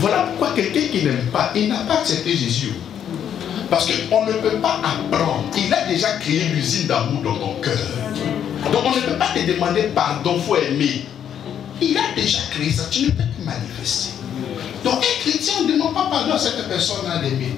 Voilà pourquoi quelqu'un qui n'aime pas, il n'a pas accepté Jésus. Parce qu'on ne peut pas apprendre. Il a déjà créé l'usine d'amour dans ton cœur. Donc on ne peut pas te demander pardon, il faut aimer. Il a déjà créé ça, tu ne peux plus manifester. Donc un chrétien ne demande pas pardon à cette personne-là d'aimer.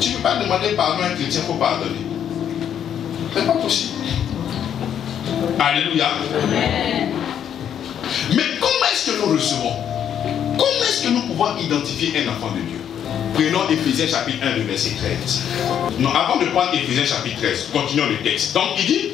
Tu ne peux pas demander pardon à un chrétien, faut pardonner. C'est pas possible. Alléluia. Mais comment est-ce que nous recevons? Comment est-ce que nous pouvons identifier un enfant de Dieu? Prenons Ephésiens chapitre 1, verset 13. Non, avant de prendre Ephésiens chapitre 13, continuons le texte. Donc il dit,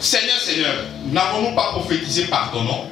Seigneur, Seigneur, n'avons-nous pas prophétisé par ton nom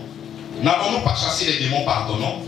N'avons-nous pas chassé les démons par ton nom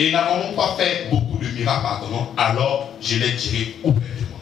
Et n'avons-nous pas fait beaucoup de miracles par ton nom Alors je les dirai ouvertement.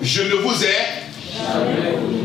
Je ne vous ai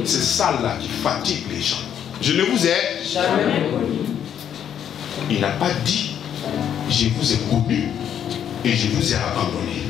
c'est ça là qui fatigue les gens. Je ne vous ai jamais Il n'a pas dit, je vous ai connu et je vous ai abandonné.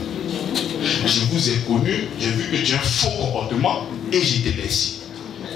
Je vous ai connu, j'ai vu que tu as un faux comportement et je t'ai laissé.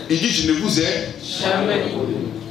Il dit, je ne vous ai jamais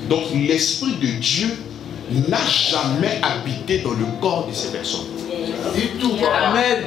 Donc l'Esprit de Dieu n'a jamais habité dans le corps de ces personnes. tout. Amen.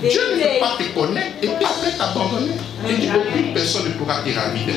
Dieu ne peut pas te connaître et puis après t'abandonner. Il dit aucune personne ne pourra te ravir.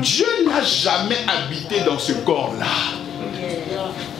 Dieu n'a jamais habité dans ce corps-là.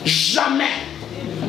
Jamais.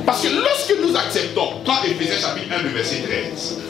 Parce que lorsque nous acceptons, quand Ephésiens chapitre 1, le verset 13,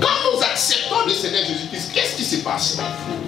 quand nous acceptons le Seigneur Jésus-Christ, qu'est-ce qui se passe?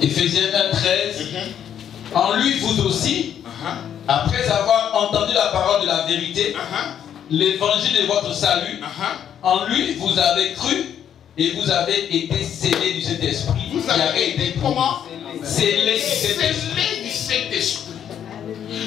Ephésiens 1, 13. Mhm. En lui, vous aussi, uh-huh. Après avoir entendu la parole de la vérité, uh-huh. l'évangile de votre salut, uh-huh. en lui, vous avez cru et vous avez été scellé du Saint-Esprit. Vous avez été comment? Scellé du Saint-Esprit.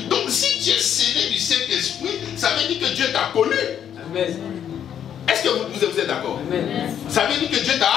Donc si tu es scellé du Saint-Esprit, ça veut dire que Dieu t'a connu. Est-ce que vous, vous êtes d'accord? Ça veut dire que Dieu t'a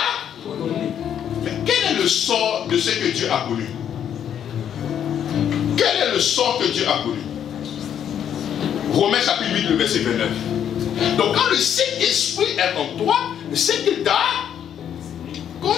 Mais quel est le sort de ce que Dieu a connu? Quel est le sort que Dieu a connu Romains chapitre 8, le verset 29. Donc quand le Saint-Esprit est en toi, c'est qu'il t'a connu.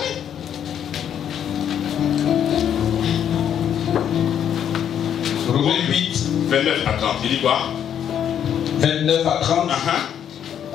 Romains 8, 29 à 30. Il dit quoi? 29 à 30. Uh-huh.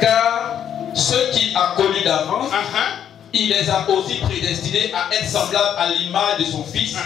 Car ce qui a connu d'avance, uh-huh. il les a aussi prédestinés à être semblables à l'image de son fils.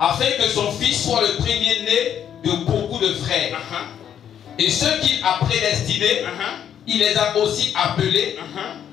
Afin que son fils soit le premier-né de beaucoup de frères. Uh-huh. Et ceux qu'il a prédestinés, uh-huh. il les a aussi appelés.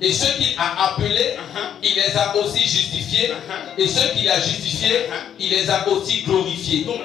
Et ceux qu'il a appelés, il les a aussi justifiés. Et ceux qu'il a justifiés, il les a aussi glorifiés. Donc,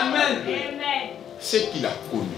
Amen. Ce qu'il a connu,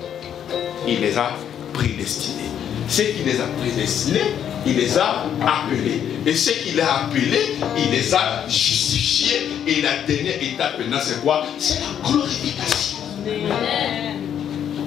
il les a prédestinés. Ce qu'il les a prédestinés, il les a appelés. Et ce qu'il a appelés, il les a justifiés. Et la dernière étape maintenant, c'est quoi? C'est la glorification.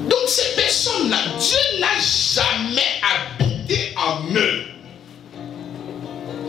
Donc ces personnes-là, Dieu n'a jamais habité en eux.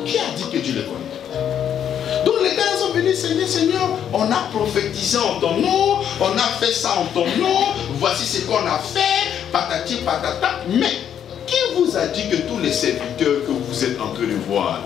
Qui a dit que Dieu les connaît? Donc les gars sont venus, Seigneur, Seigneur, on a prophétisé en ton nom, on a fait ça en ton nom, voici ce qu'on a fait, patati patata. Mais qui vous a dit que tous les serviteurs que vous êtes en train de voir,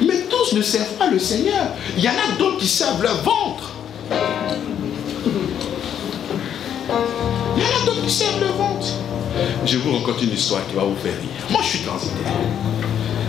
mais tous ne servent pas le Seigneur. Il y en a d'autres qui servent leur ventre. Il y en a d'autres qui servent leur ventre. Je vous raconte une histoire qui va vous faire rire. Moi, je suis transitaire.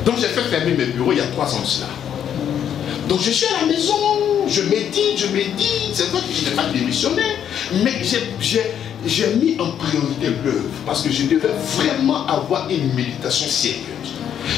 Donc, j'ai fait fermer mes bureaux il y a trois ans de cela. Donc, je suis à la maison, je médite, je médite. C'est vrai que je n'ai pas démissionné, mais j'ai j'ai mis en priorité l'œuvre parce que je devais vraiment avoir une méditation sérieuse.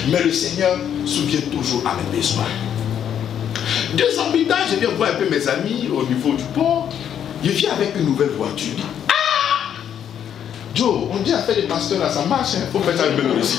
Mais le Seigneur souvient toujours à mes besoins. Deux ans plus tard, je viens voir un peu mes amis au niveau du port. Je viens avec une nouvelle voiture. Ah Joe, on dit à faire des pasteurs là, ça marche, il hein? faut faire ça avec aussi.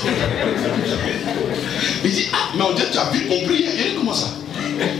Il dit, ah, mais on dit, tu as vite compris. Il dit, comment ça?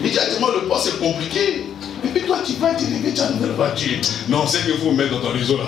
Il dit, ah, le port c'est compliqué. Et puis toi, tu vas as une nouvelle voiture. Non, c'est qu'il faut mettre dans ton réseau là.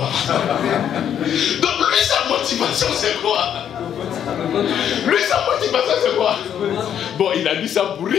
Donc lui, sa motivation, c'est quoi? Lui, sa motivation, c'est quoi? Bon, il a dit ça pour.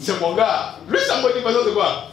C'est mon gars. Lui, sa motivation, c'est quoi?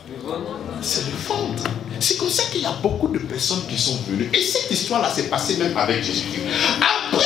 C'est le ventre. C'est comme ça qu'il y a beaucoup de personnes qui sont venues. Et cette histoire-là s'est passée même avec Jésus-Christ. Après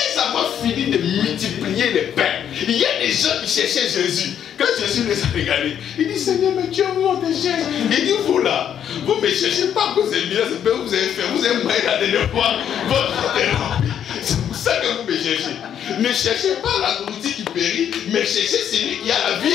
fini de multiplier les pains, il y a des gens qui cherchaient Jésus. Quand Jésus les a regardés, il dit Seigneur, mais tu as te cherche. Il dit Vous là, vous ne me cherchez pas que vous avez bien ce que vous avez fait. Vous avez moyen la dernière fois, votre est. C'est pour ça que vous me cherchez. Ne cherchez pas la nourriture qui périt, mais cherchez celui qui a la vie.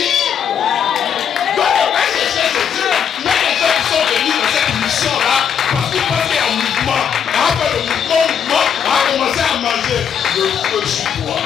Donc. Il y a des gens qui sont venus dans cette mission-là parce qu'ils Après le mouvement, on a commencé à manger le feu sur toi.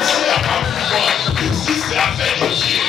Ici, il n'y a pas de pouvoir. Ici, c'est fête de Dieu.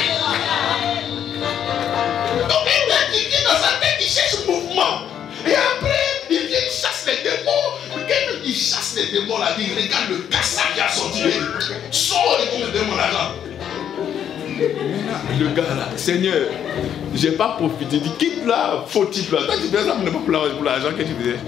Donc, il a quelqu'un dans sa tête qui cherche le mouvement. Et après, il vient, il chasse les démons. Quand il chasse les démons, là, il regarde le cassage qui a sorti. Sors les démons là-dedans. Le gars là, Seigneur, j'ai pas profité. Dit, quitte là, faux type là. Toi, tu fais ça pour pour l'argent que tu faisais.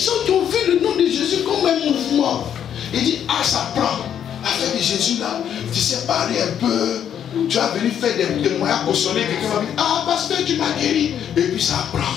Gens qui ont vu le nom de Jésus comme un mouvement. Il dit, ah, ça prend. Avec Jésus là, tu sais parler un peu. Tu as venu faire des, moyens cautionner. Quelqu'un va dire, ah, pasteur, tu m'as guéri. Et puis ça prend.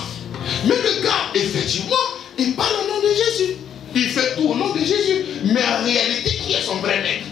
Mais le gars, effectivement, il parle au nom de Jésus. Il fait tout au nom de Jésus. Mais en réalité, qui est son vrai maître?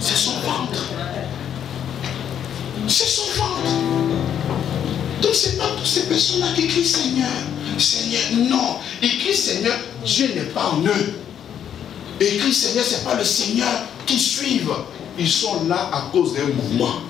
C'est son ventre. C'est son ventre. Donc ce n'est pas toutes ces personnes-là qui crient Seigneur. Seigneur, non. Écrit Seigneur, Dieu n'est pas en eux. Écrit Seigneur, ce n'est pas le Seigneur qui suivent. Ils sont là à cause d'un mouvement.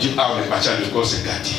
Dieu pas de corps, c'est gardien.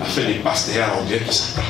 Afin les pasteurs, on dirait qu'ils s'entendent.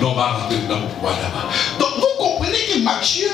Donc, on va rentrer dans pouvoir là-bas. Donc, vous comprenez que Matthieu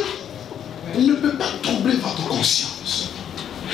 ne peut pas troubler votre conscience.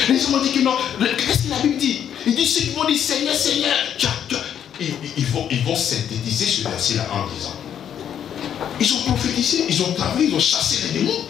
Les gens m'ont dit que non. Qu'est-ce que la Bible dit? Il dit ceux qui vont dire Seigneur, Seigneur. Ils, vont, synthétiser ce verset-là en disant Ils ont prophétisé, ils ont travaillé, ils ont chassé les démons,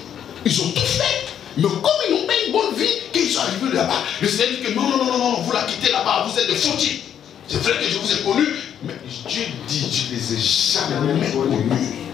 ils ont tout fait. Mais comme ils n'ont pas une bonne vie, qu'ils sont arrivés là-bas, le Seigneur dit que non, non, non, non, vous la quittez là-bas, vous êtes des faux C'est vrai que je vous ai connu, mais Dieu dit, je ne les ai jamais connus.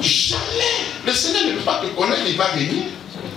Jamais. Le Seigneur ne peut pas te connaître, il va venir.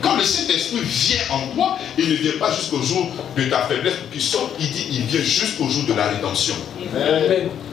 Quand le Saint-Esprit vient en toi, il ne vient pas jusqu'au jour de ta faiblesse qui sort, il dit, il vient jusqu'au jour de la rédemption.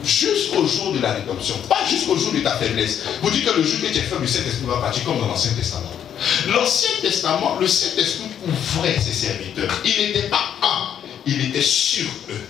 Jusqu'au jour de la rédemption, pas jusqu'au jour de ta faiblesse. Vous dites que le jour que tu es faible, le Saint-Esprit va partir comme dans l'Ancien Testament. L'Ancien Testament, le Saint-Esprit ouvrait ses serviteurs. Il n'était pas un, il était sur eux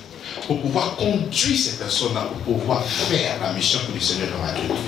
pour pouvoir conduire ces personnes-là, pour pouvoir faire la mission que le Seigneur leur a donnée.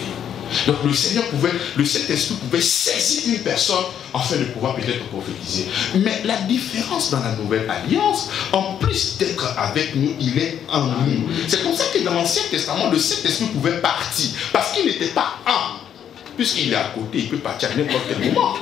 Donc le Seigneur pouvait, le Saint-Esprit pouvait saisir une personne afin de pouvoir peut-être prophétiser. Mais la différence dans la nouvelle alliance, en plus d'être avec nous, il est en nous. C'est comme ça que dans l'Ancien Testament, le Saint-Esprit pouvait partir. Parce qu'il n'était pas un. Puisqu'il est à côté, il peut partir à n'importe quel moment.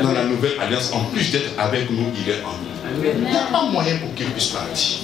Dans la nouvelle alliance, en plus d'être avec nous, il est en nous. Il n'y a pas moyen pour qu'il puisse partir.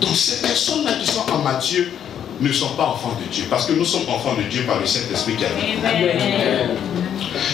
Donc ces personnes-là qui sont en Matthieu, ne sont pas enfants de Dieu. Parce que nous sommes enfants de Dieu par le Saint-Esprit qui a Amen.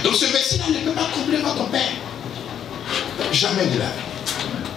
Donc ce verset-là ne peut pas combler votre Père. Jamais de la vie.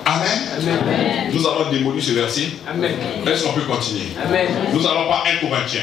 Amen. Nous allons démolir ce verset. Amen. Est-ce qu'on peut continuer? Amen. Nous allons pas 1 Corinthiens.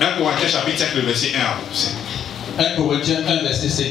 1 Corinthiens chapitre 5, le verset 1 à 5. 1 Corinthiens 1, verset 5.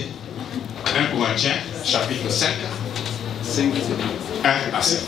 1 Corinthiens chapitre 5. 5. 1 à 7.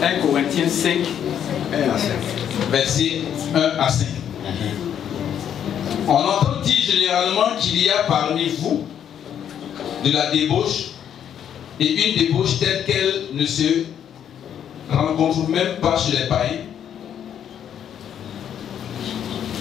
1 Corinthiens 5, 1 à 5. Verset 1 à 5. On entend dire généralement qu'il y a parmi vous de la débauche et une débauche telle qu'elle ne se rencontre même pas chez les païens.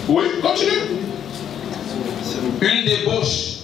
Oui, continue. Une débauche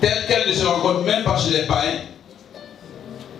telle qu'elle ne se rencontre même pas chez les païens.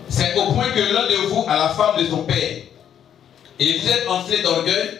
C'est au point que l'un de vous a la femme de son père. Et vous êtes enflé d'orgueil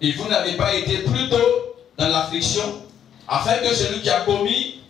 et vous n'avez pas été plus tôt dans l'affliction afin que celui qui a commis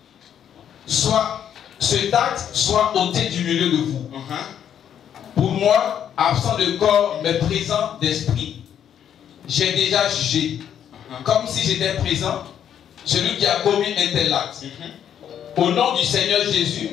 soit cet acte soit ôté du milieu de vous. Pour moi, absent de corps mais présent d'esprit, j'ai déjà jugé, comme si j'étais présent celui qui a commis un tel acte. Mhm. Au nom du Seigneur Jésus,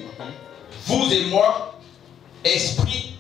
vous et moi, esprit,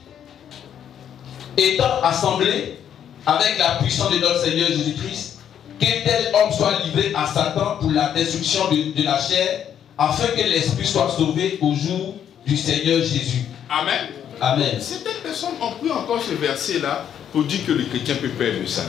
étant assemblés avec la puissance de notre Seigneur Jésus-Christ, qu'un tel homme soit livré à Satan pour la destruction de, la chair, afin que l'esprit soit sauvé au jour du Seigneur Jésus. Amen. Amen. Certaines personnes ont pris encore ce verset-là pour dire que le chrétien peut perdre le salut.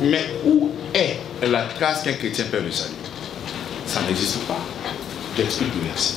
Mais où est la trace qu'un chrétien perd le salut? Ça n'existe pas. J'explique le verset.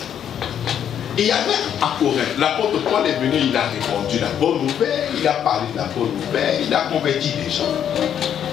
il y avait à Corinthe, l'apôtre Paul est venu, il a répondu la bonne nouvelle, il a parlé de la bonne nouvelle, il a converti des gens.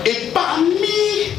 Et parmi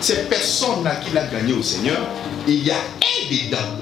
ces personnes-là qu'il a gagnées au Seigneur, il y a un des dames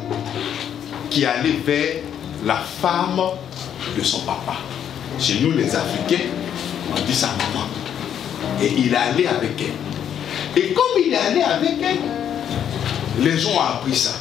qui allait vers la femme de son papa. Chez nous, les Africains, on dit sa maman. Et il est allé avec elle. Et comme il est allé avec elle, les gens ont appris ça.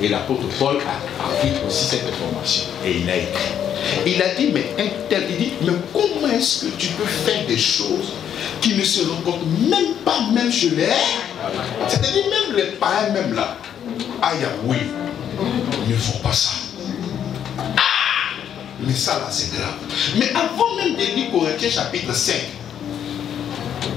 Et l'apôtre Paul a appris aussi cette information. Et il a écrit. Il a dit, mais il dit, mais comment est-ce que tu peux faire des choses qui ne se rencontrent même pas même chez les C'est-à-dire même les païens même là. Aïe, oui, ne font pas ça. Ah, mais ça là c'est grave. Mais avant même de lire Corinthiens chapitre 5,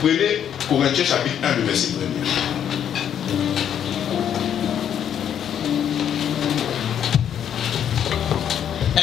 prenez Corinthiens chapitre 1, le verset 1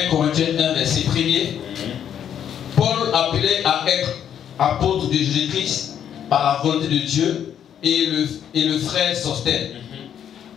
1 Corinthiens 1, verset 1er, Paul appelé à être apôtre de Jésus-Christ par la volonté de Dieu et le, et le frère Sostène.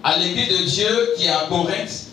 À l'église de Dieu qui est à Corinthe,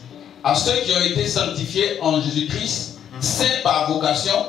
à ceux qui ont été sanctifiés en Jésus-Christ, saints par vocation,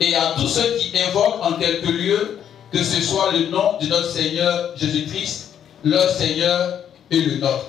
et à tous ceux qui invoquent en quelque lieu que ce soit le nom de notre Seigneur Jésus-Christ, leur Seigneur et le nôtre.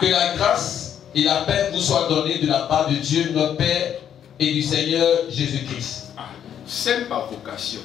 Que la grâce et la paix vous soit donnée de la part de Dieu, notre Père, et du Seigneur Jésus-Christ. Ah, saint par vocation.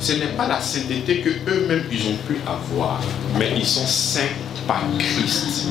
Ce n'est pas la sainteté que eux-mêmes ils ont pu avoir, mais ils sont saints par Christ,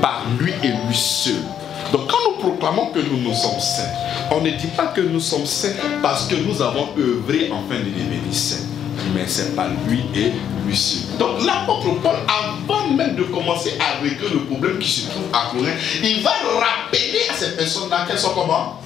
par lui et lui seul. Donc quand nous proclamons que nous nous sommes saints, on ne dit pas que nous sommes saints parce que nous avons œuvré afin de devenir saints mais c'est pas lui et Donc l'apôtre Paul, avant même de commencer à régler le problème qui se trouve à Corinthe, il va rappeler à ces personnes-là qu'elles sont comment?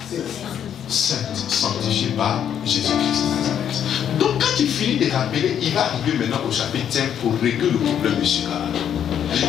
Saintes, sanctifiées par Jésus-Christ. Donc quand il finit de rappeler, il va arriver maintenant au chapitre 5 pour régler le problème de ce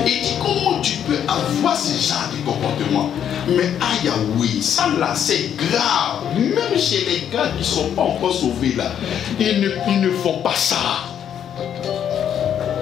Il dit comment tu peux avoir ce genre de comportement? Mais aïe, oui, ça là, c'est grave. Même chez les gars qui ne sont pas encore sauvés là, ils ne font pas ça.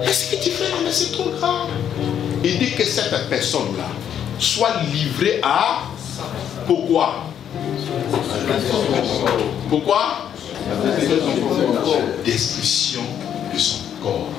Qu'est-ce que tu fais Mais c'est trop grave. Il dit que cette personne-là, soit livré à pourquoi? Pourquoi? Destruction de son corps,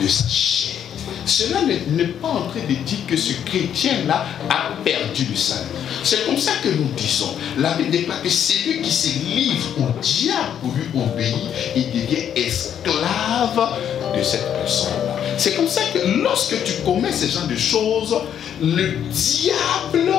de sa chair. Cela n'est pas en train de dire que ce chrétien-là a perdu le salut. C'est comme ça que nous disons. La Bible déclare que celui qui se livre au diable pour lui obéir, il devient esclave de cette personne-là. C'est comme ça que lorsque tu commets ce genre de choses, le diable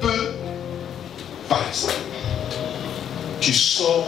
peut, exemple, tu sors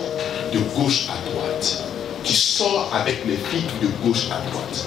de gauche à droite. Tu sors avec les filles de gauche à droite.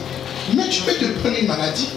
Mais tu peux te prendre une maladie.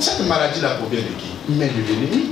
Cette maladie-là provient de qui? Mais de l'ennemi.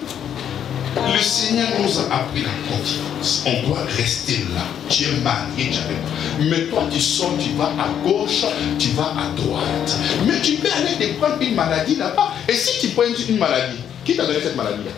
Le Seigneur nous a appris la confiance. On doit rester là. Tu es marié, tu Mais toi, tu sors, tu vas à gauche, tu vas à droite. Mais tu peux aller te prendre une maladie là-bas. Et si tu prends une maladie, qui t'a donné cette maladie-là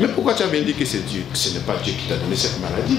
Mais pourquoi tu as bien dit que c'est Dieu? Ce n'est pas Dieu qui t'a donné cette maladie.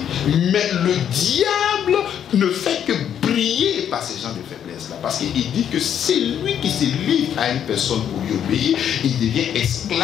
Mais le diable ne fait que briller par ces gens de faiblesse-là. Parce qu'il dit que c'est lui qui se livre à une personne pour lui obéir. Il devient esclave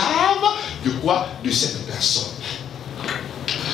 de quoi? De cette personne.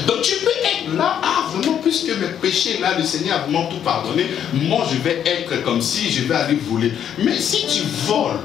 Donc tu peux être là, ah vraiment, puisque mes péchés, là, le Seigneur a vraiment tout pardonné, moi je vais être comme si je vais aller voler. Mais si tu voles,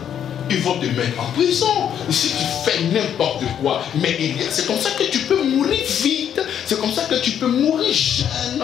ils vont te mettre en prison. Si tu fais n'importe quoi, mais c'est comme ça que tu peux mourir vite. C'est comme ça que tu peux mourir jeune.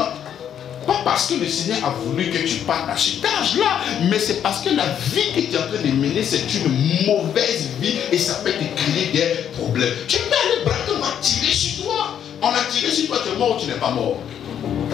Pas parce que le Seigneur a voulu que tu partes à cet âge-là, mais c'est parce que la vie que tu es en train de mener, c'est une mauvaise vie et ça peut te créer des problèmes. Tu peux aller braquer, on va tirer sur toi. On a tiré sur toi, tu es mort ou tu n'es pas mort?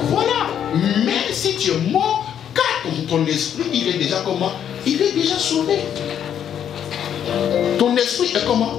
Voilà. Mais si tu es mort, car ton, ton esprit, il est déjà comment? Il est déjà sauvé. Ton esprit est comment?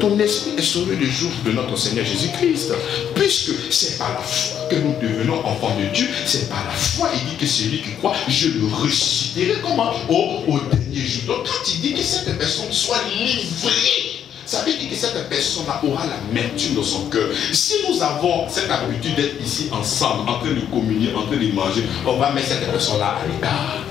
Ton esprit est sauvé le jour de notre Seigneur Jésus-Christ. Puisque c'est par la foi que nous devenons enfants de Dieu, c'est par la foi. Il dit que celui qui croit, je le ressusciterai comment? Au, dernier jour. Donc quand il dit que cette personne soit livrée ça veut dire que cette personne aura l'amertume dans son cœur. Si nous avons cette habitude d'être ici ensemble, en train de communier, en train de manger, on va mettre cette personne-là à l'écart.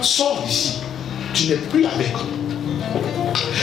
Sors d'ici. Tu n'es plus avec nous.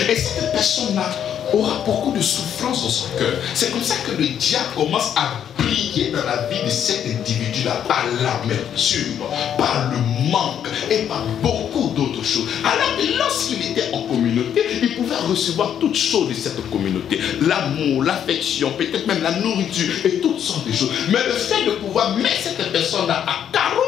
Et cette personne-là aura beaucoup de souffrance dans son cœur. C'est comme ça que le diable commence à briller dans la vie de cet individu-là par l'amertume, par le manque et par beaucoup d'autres choses. Alors que lorsqu'il était en communauté, il pouvait recevoir toutes choses de cette communauté. L'amour, l'affection, peut-être même la nourriture et toutes sortes de choses. Mais le fait de pouvoir mettre cette personne-là à carreau,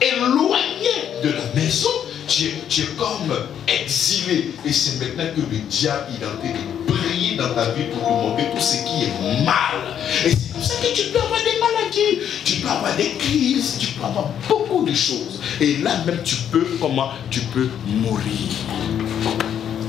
éloigné de la maison, tu es, comme exilé. Et c'est maintenant que le diable est en train de briller dans ta vie pour te montrer tout ce qui est mal. Et c'est pour ça que tu peux avoir des maladies, tu peux avoir des crises, tu peux avoir beaucoup de choses. Et là même tu peux, comment Tu peux mourir.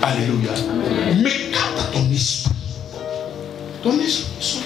Alléluia. Mais quand à ton esprit, ton esprit sauvé.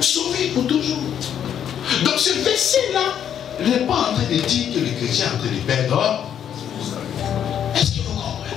Sauvé pour toujours. Donc ce verset-là, je n'est pas en train de dire que les chrétiens sont en train de perdre. Est-ce que vous comprenez?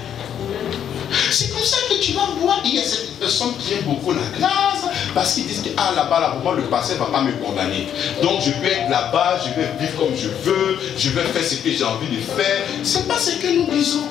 C'est comme ça que tu vas voir, il y a cette personne qui aime beaucoup la grâce, parce qu'ils disent que ah, là-bas, là, le passé ne va pas me condamner. Donc je peux être là-bas, je vais vivre comme je veux, je vais faire ce que j'ai envie de faire. C'est pas ce que nous disons.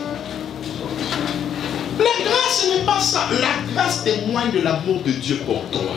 La grâce n'est pas ça. La grâce témoigne de l'amour de Dieu pour toi.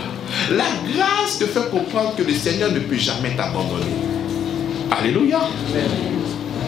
La grâce te fait comprendre que le Seigneur ne peut jamais t'abandonner. Alléluia.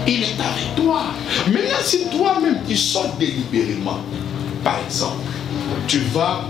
Il est avec toi. Maintenant, si toi-même tu sors délibérément, par exemple, tu vas,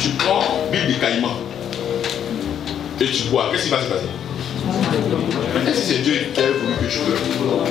tu prends l'huile de caïman et tu bois, qu'est-ce qui va se passer? Est-ce que c'est Dieu qui a voulu que je meure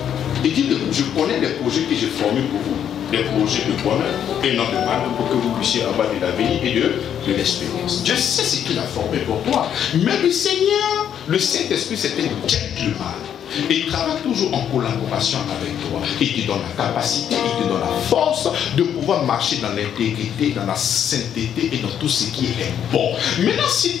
Il dit je connais les projets que j'ai formés pour vous des projets de bonheur et non de mal pour que vous puissiez avoir de l'avenir et de, de l'espérance. Dieu sait ce qu'il a formé pour toi. Mais le Seigneur, le Saint-Esprit, un gentleman. Et il travaille toujours en collaboration avec toi. Il te donne la capacité, il te donne la force de pouvoir marcher dans l'intégrité, dans la sainteté et dans tout ce qui est bon. Maintenant, si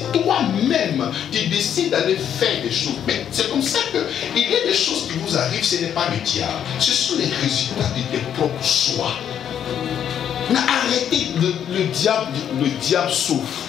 toi-même, tu décides d'aller faire des choses, c'est comme ça qu'il y a des choses qui vous arrivent, ce n'est pas le diable. Ce sont les résultats de tes propres choix. Arrêtez, le, le diable, le diable souffre.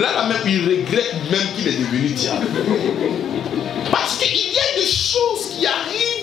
Là, même, il regrette même qu'il est devenu diable. Parce qu'il y a des choses qui arrivent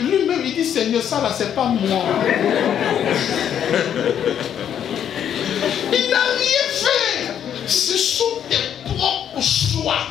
lui-même, il dit, Seigneur, ça là, c'est pas moi. il n'a rien fait. Ce sont tes propres choix.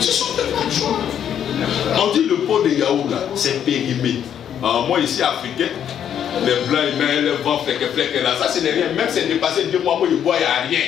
Ce sont tes propres choix. On dit le pot de Yahoo là, c'est périmé. Ah, moi ici, africain, les blancs, ils mettent le vent, flèque, flèque là. Ça, ce n'est rien. Même si c'est dépassé deux mois, moi, je bois, il n'y a rien.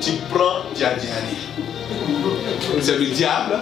Tu prends, tu as diarrhée. C'est le diable.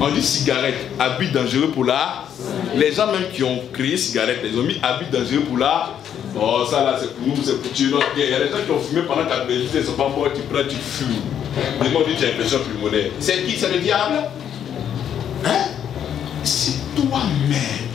On dit cigarette, habit dangereux pour la. Les gens même qui ont créé cigarette, ils ont mis habit dangereux pour la. Oh, ça là, c'est pour nous, c'est pour tuer notre Il y a des gens qui ont fumé pendant 4 minutes, ils ne sont pas morts, tu prends, tu fumes. Dit, tu as une pression pulmonaire. C'est qui? C'est le diable? Hein? C'est toi-même.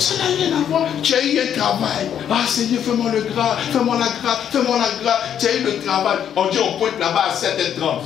Ça n'a rien à voir. Tu as eu un travail. Ah Seigneur, fais-moi le gras, fais-moi la grâce, fais-moi la grâce. Tu as eu le travail. On dit on pointe là-bas à 7h30.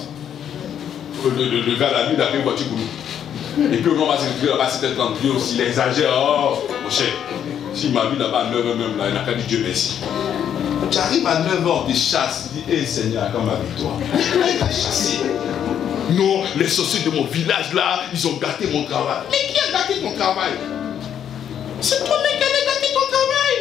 Le, le, le gars, la nuit, il voiture pour nous. Et puis on va se retrouver là-bas à 7h30. Lui aussi, il exagère. Oh, mon cher. S'il m'a vu là-bas à 9h même, là, il n'a qu'à dire Dieu merci. Tu arrives à 9h, tu chasses. Tu dis, hé hey, Seigneur, comme ma victoire. Il t'a chassé. Non, les sorciers de mon village là, ils ont gâté mon travail. Mais qui a gâté ton travail? C'est toi-même qui as gâté ton travail.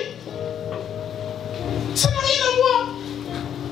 Ça n'a rien à voir.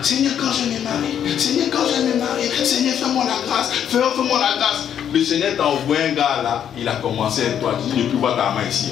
Seigneur, quand je me marie, Seigneur, quand je me marie, Seigneur, fais-moi la grâce, fais-moi la grâce. Le Seigneur t'a envoyé un gars là, il a commencé à toi, il ne plus voir ta main ici.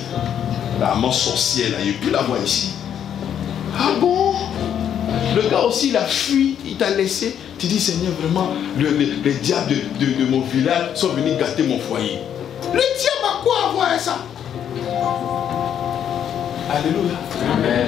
La main sorcière là, il ne plus la voir ici. Ah bon? Le gars aussi, il a fui, il t'a laissé. Tu dis, Seigneur, vraiment, les diables de, de, de, mon village sont venus gâter mon foyer. Le diable a quoi à voir ça? Alléluia. Amen.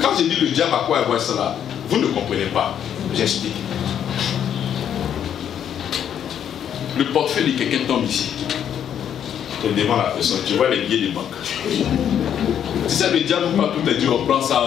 Quand je dis le diable à quoi avoir cela, vous ne comprenez pas. J'explique. Le portefeuille de quelqu'un tombe ici. Tu es devant la personne, tu vois les billets de banque. Tu sais, le diable pas tout est dit, on prend ça.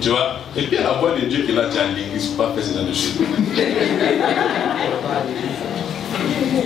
Tu vois? Et puis à la voix de Dieu que là, tu as l'église, pas faire ce genre de choses.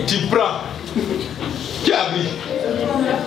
tu prends. Qui a pris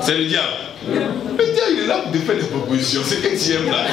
C'est le diable. Le diable, il est là pour te faire des propositions. C'est que tu aimes là.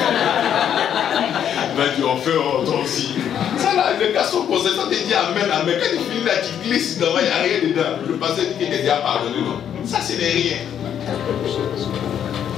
Là, tu en fais oh, toi aussi. Ça là, les gars sont conseillés. Ça te dit Amen, Amen. Quand tu finis là, tu glisses il n'y a rien dedans. Le pasteur dit qu'il t'a déjà pardonné. Non. Ça, ce n'est rien.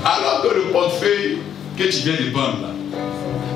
Alors que le portefeuille que tu viens de vendre là,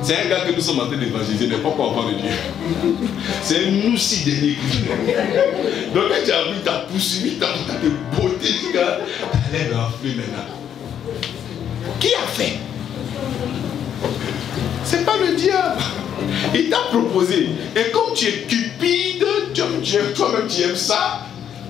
c'est un gars que nous sommes en train d'évangéliser, n'est pas enfant de Dieu. C'est nous si derniers Donc quand tu as vu, tu as poursuivi, tu as beauté, l'air enflé maintenant. Qui a fait? C'est pas le diable. Il t'a proposé. Et comme tu es cupide, toi-même tu aimes ça,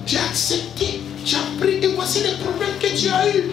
tu as accepté, tu as pris, et voici les problèmes que tu as eus.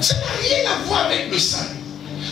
Ça n'a rien à voir avec le salut.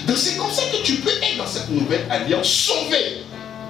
Donc c'est comme ça que tu peux être dans cette nouvelle alliance sauvé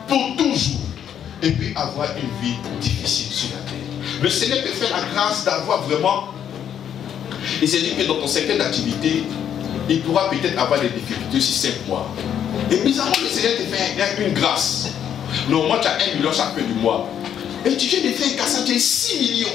pour toujours et puis avoir une vie difficile sur la terre. Le Seigneur te fait la grâce d'avoir vraiment. Il s'est dit que dans ton secteur d'activité, il pourra peut-être avoir des difficultés sur 5 mois. Et bizarrement, le Seigneur te fait une grâce. Normalement, tu as 1 million chaque fin du mois. Et tu viens de faire un cassage, tu as 6 millions.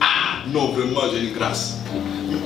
Ah, non, vraiment, j'ai une grâce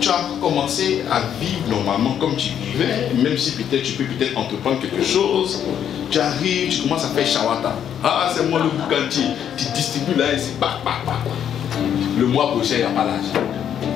tu as commencé à vivre normalement comme tu vivais, même si peut-être tu peux peut-être entreprendre quelque chose. Tu arrives, tu commences à faire shawata. Ah, c'est moi le boucantier. Tu distribues là et c'est bah, bah, bah. Le mois prochain, il n'y a pas l'argent.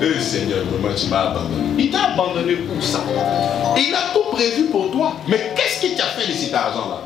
Eh Seigneur, vraiment, tu m'as abandonné. Il t'a abandonné pour ça. Il a tout prévu pour toi. Mais qu'est-ce que tu as fait de cet argent-là?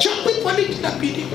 Tu as pris pour aller dilapider.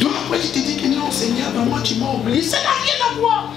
Donc après, tu te dis que non, Seigneur, vraiment, tu m'as oublié. Ça n'a rien à voir.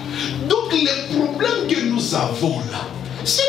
Donc les problèmes que nous avons là, c'est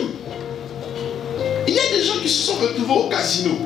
nous-mêmes. Il y a des gens qui se sont retrouvés au casino.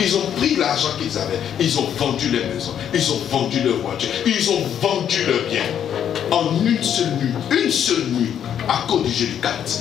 Ils ont pris l'argent qu'ils avaient, ils ont vendu les maisons, ils ont vendu leurs voitures, ils ont vendu leurs biens. En une seule nuit, une seule nuit, à cause du jeu de cartes.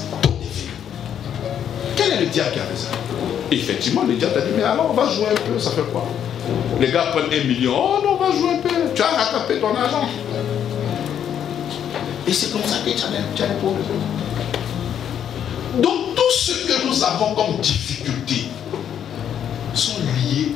Quel est le diable qui a fait ça? Effectivement, le diable a dit, mais alors on va jouer un peu, ça fait quoi? Les gars prennent un million, oh non, on va jouer un peu, tu as rattrapé ton argent. Et c'est comme ça que tu as des problèmes. Donc tout ce que nous avons comme difficulté sont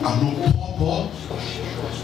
à nos propres.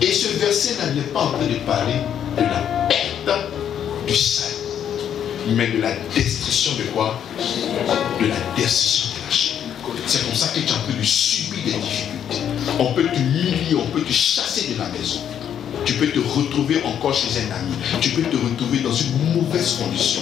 Et ce verset-là n'est pas en train de parler de la perte du salut, mais de la destruction de quoi? De la destruction de la chair. C'est comme ça que tu train de subis des difficultés. On peut te humilier, on peut te chasser de la maison. Tu peux te retrouver encore chez un ami. Tu peux te retrouver dans une mauvaise condition.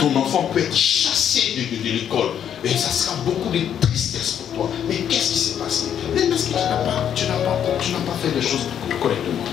Ton enfant peut être chassé de, l'école. Et ça sera beaucoup de tristesse pour toi. Mais qu'est-ce qui s'est passé? Mais parce que tu n'as pas, pas, pas fait les choses correctement.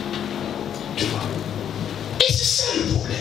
Tu vois? Et c'est ça le problème.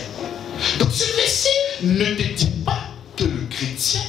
Donc ce verset ne te dit pas que le chrétien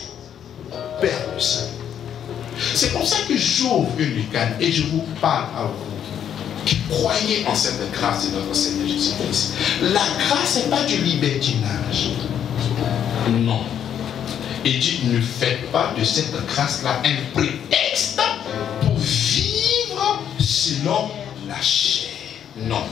perd le salut. C'est pour ça que j'ouvre une lucane et je vous parle à vous qui croyez en cette grâce de notre Seigneur Jésus-Christ. La grâce n'est pas du libertinage. Non. Et Dieu ne fait pas de cette grâce-là un prétexte pour vivre selon la chair. Non.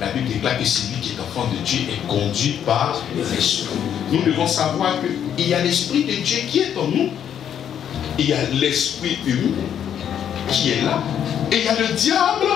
La Bible déclare que celui qui est enfant de Dieu est conduit par l'Esprit. Nous devons savoir qu'il y a l'Esprit de Dieu qui est en nous. Il y a l'Esprit humain qui est là. Et il y a le diable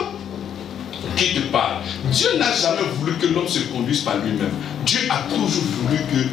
qui te parle. Dieu n'a jamais voulu que l'homme se conduise par lui-même. Dieu a toujours voulu que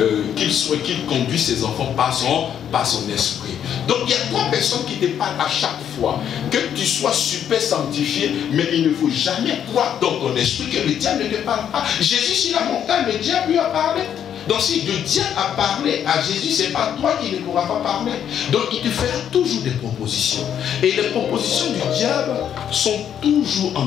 euh, qu'il soit qu'il conduise ses enfants par son, par son esprit. Donc il y a trois personnes qui te parlent à chaque fois. Que tu sois super sanctifié, mais il ne faut jamais croire dans ton esprit que le diable ne te parle pas. Jésus sur la montagne, le diable lui a parlé. Donc si le diable a parlé à Jésus, ce n'est pas toi qui ne pourras pas parler. Donc il te fera toujours des propositions. Et les propositions du diable sont toujours en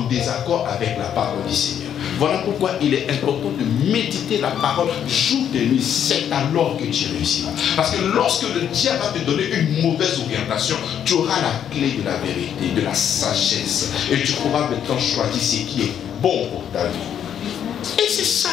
désaccord avec la parole du Seigneur. Voilà pourquoi il est important de méditer la parole jour et nuit. C'est alors que tu réussiras. Parce que lorsque le diable va te donner une mauvaise orientation, tu auras la clé de la vérité, de la sagesse. Et tu pourras maintenant choisir ce qui est bon pour ta vie. Et c'est ça.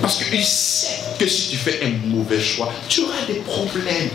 Parce qu'il sait que si tu fais un mauvais choix, tu auras des problèmes,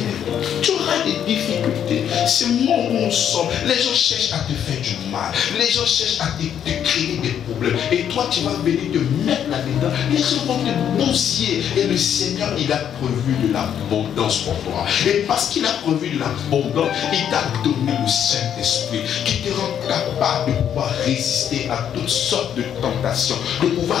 Tu auras des difficultés. C'est moi où on sommes. Les gens cherchent à te faire du mal. Les gens cherchent à te, créer des problèmes. Et toi, tu vas venir te mettre là-dedans. Les gens vont te bousiller. Et le Seigneur, il a prévu de l'abondance pour toi. Et parce qu'il a prévu de l'abondance, il t'a donné le Saint-Esprit qui te rend capable de pouvoir résister à toutes sortes de tentations, de pouvoir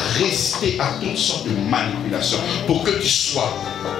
résister à toutes sortes de manipulations. Pour que tu sois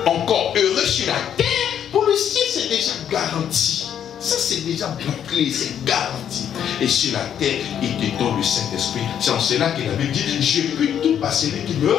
encore heureux sur la terre, pour le ciel, c'est déjà garanti. Ça, c'est déjà bouclé, c'est garanti. Et sur la terre, il te donne le Saint-Esprit. C'est en cela que la Bible dit, je peux tout passer celui qui me...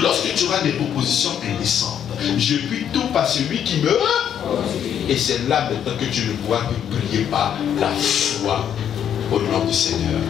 Lorsque tu auras des propositions indécentes, je puis tout passer celui qui me... Et c'est là maintenant que tu ne pourras que prier par la foi au nom du Seigneur.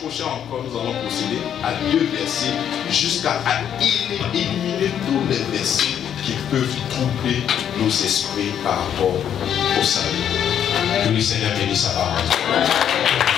Prochain encore, nous allons procéder à deux versets jusqu'à éliminer tous les versets qui peuvent troubler nos esprits par rapport au salut. Que le Seigneur bénisse sa parole.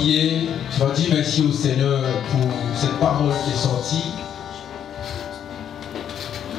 Tu vas dire merci au Seigneur pour cette parole qui est sortie.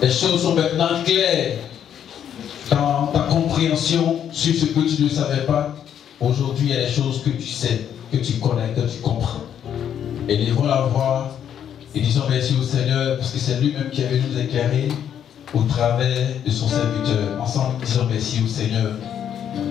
Les choses sont maintenant claires dans ta compréhension sur ce que tu ne savais pas. Aujourd'hui, il y a des choses que tu sais, que tu connais, que tu comprends. Élevons la voix et disons merci au Seigneur parce que c'est lui-même qui avait nous éclairer au travers de son serviteur. Ensemble, disons merci au Seigneur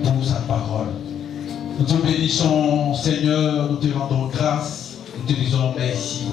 pour sa parole. Nous te bénissons, Seigneur, nous te rendons grâce, nous te disons merci.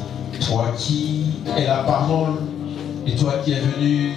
Toi qui es la parole et toi qui es venu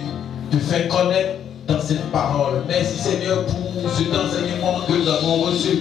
te faire connaître dans cette parole. Merci, Seigneur, pour cet enseignement que nous avons reçu.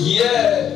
Hier,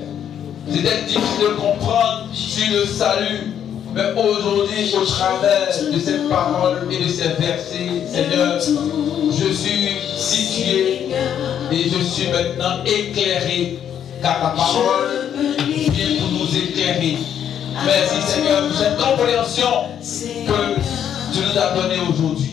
c'était difficile de comprendre sur le salut. Mais aujourd'hui, au travers de cette parole et de ces versets, Seigneur, je suis situé et je suis maintenant éclairé, car ta parole vient pour nous éclairer. Merci Seigneur pour cette compréhension que tu nous as donnée aujourd'hui.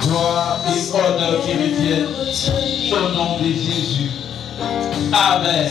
Gloire et honneur qui reviennent au nom de Jésus. Amen.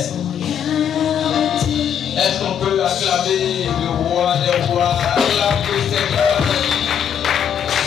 Est-ce qu'on peut acclamer le roi des rois, acclamer Seigneur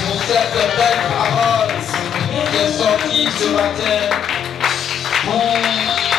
pour cette belle parole qui est sortie ce matin pour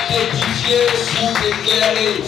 t'édifier, pour t'éclairer.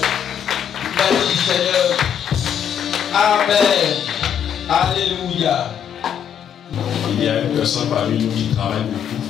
Merci Seigneur. Amen. Alléluia. Il y a une personne parmi nous qui travaille beaucoup,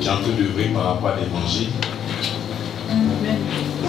qui est en train d'œuvrer par rapport à l'évangile.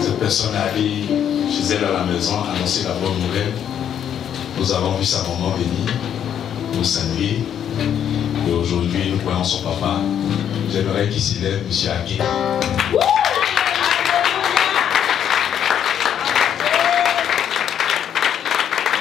Cette personne est allée chez elle à la maison annoncer la bonne nouvelle. Nous avons vu sa maman venir nous saluer. Et aujourd'hui, nous voyons son papa. J'aimerais qu'il s'élève, M. Ake.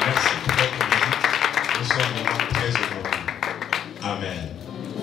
Merci pour votre visite. Nous sommes vraiment très heureux. Amen.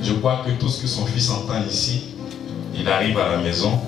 Je crois que tout ce que son fils entend ici, il arrive à la maison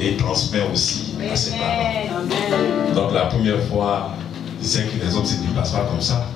et transmet aussi à ses parents. Donc la première fois, il sait que les hommes ne se déplacent pas comme ça.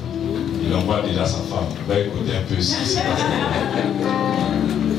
Il envoie déjà sa femme. Il va écouter un peu ce qui s'est passé.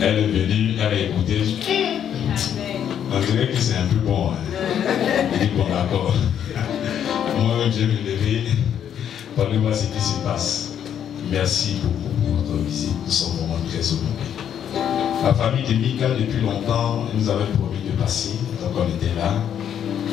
Elle est venue, elle a écouté. On dirait que c'est un peu bon. Hein. Il dit bon d'accord. Moi-même, je vais me lever. Parlez-moi ce qui se passe. Merci beaucoup pour votre visite. Nous sommes vraiment très honorés. La famille de Mika, depuis longtemps, nous avait promis de passer. Donc on était là.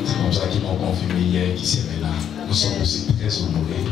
C'est comme ça qu'ils m'ont confirmé hier qu'ils seraient là. Nous sommes aussi très honorés.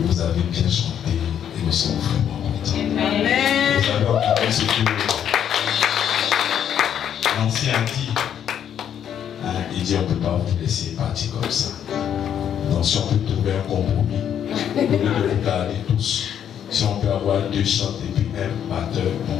Vous avez bien chanté et nous sommes vraiment Vous avez entendu ce que l'ancien dit. Hein, il dit on ne peut pas vous laisser partir comme ça. Donc si on peut trouver un compromis, au lieu de vous garder tous, si on peut avoir deux chants et puis un batteur, on,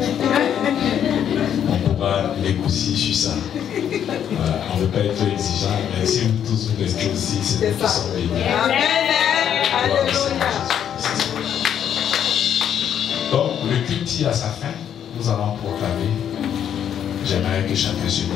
on pourra négocier sur ça. Voilà, on ne veut pas être exigeant, mais si vous tous vous restez aussi, c'est nous qui sommes bénis. Gloire au à sa fin, nous allons proclamer. J'aimerais que chacun se lève.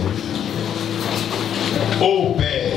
Ô Père,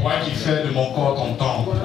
toi qui fais de mon corps ton temple,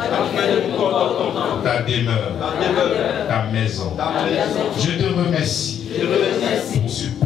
ta demeure, ta maison, je te remercie pour ce.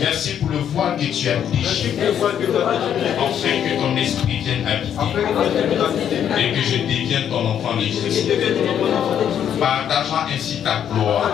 Merci. Pour le voile que tu as déchiré, afin que ton esprit vienne habiter et que je devienne ton enfant légitime. Partageant ainsi ta gloire,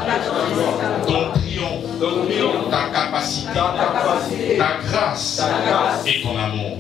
ton triomphe, ta capacité, ta grâce. Et ton amour.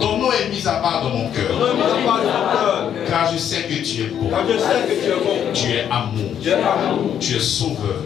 Ton nom est mis à part dans mon cœur, car je sais que tu es beau, tu es amour, tu es sauveur,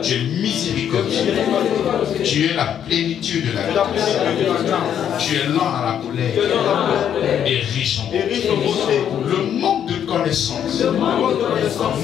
tu es miséricordieux, tu es la plénitude de la grâce, tu es lent à la colère. Et riche en bonté. Le manque de connaissance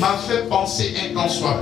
m'a fait penser un temps soit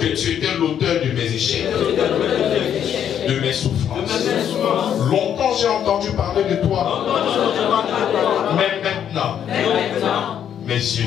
que tu étais l'auteur de mes échecs, de mes souffrances. Longtemps j'ai entendu parler de toi, mes yeux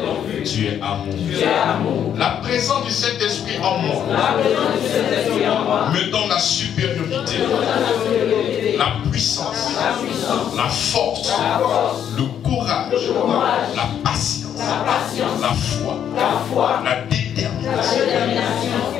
t'ont vu. Tu es amour. La présence du Saint-Esprit en moi. Me donne la supériorité, la puissance, la force, le courage, la patience, la foi, la détermination.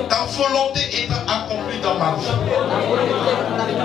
Ta volonté étant accomplie dans ma vie,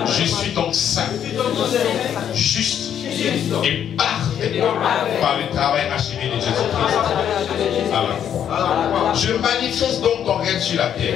je suis donc saint, juste et parfait par le travail achevé de Jésus-Christ. Je manifeste donc ton règne sur la terre.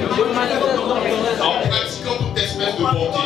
En pratiquant toute espèce de bonté,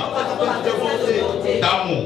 d'amour,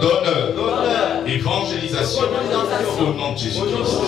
d'honneur, d'évangélisation. Au nom de Jésus-Christ.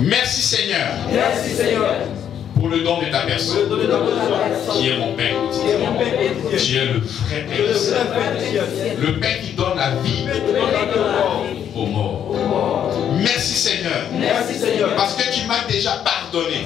Merci Seigneur. Merci Seigneur pour le don de ta personne, qui est mon Père Tu es le vrai Père. Le Père qui donne la vie aux morts. Merci Seigneur. Merci Seigneur. Parce que tu m'as déjà pardonné.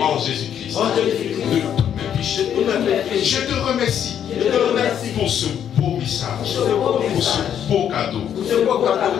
En Jésus-Christ. De tous mes péchés. Je te remercie. Pour ce beau message. Pour ce beau cadeau.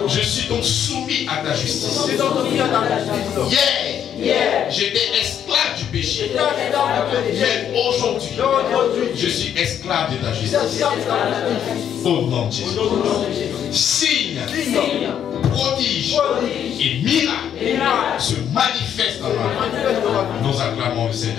Je suis donc soumis à ta justice. Hier, j'étais esclave du péché. Mais aujourd'hui, je suis esclave de ta justice. Au nom de Jésus. Signe, prodige et miracle se manifestent dans ma vie. Nous acclamons le Seigneur.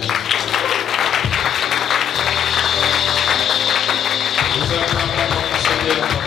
Nous acclamons le Seigneur.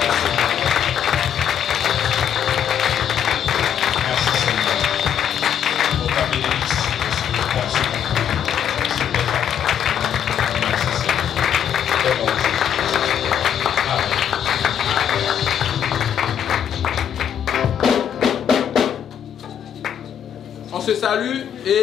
ce salue et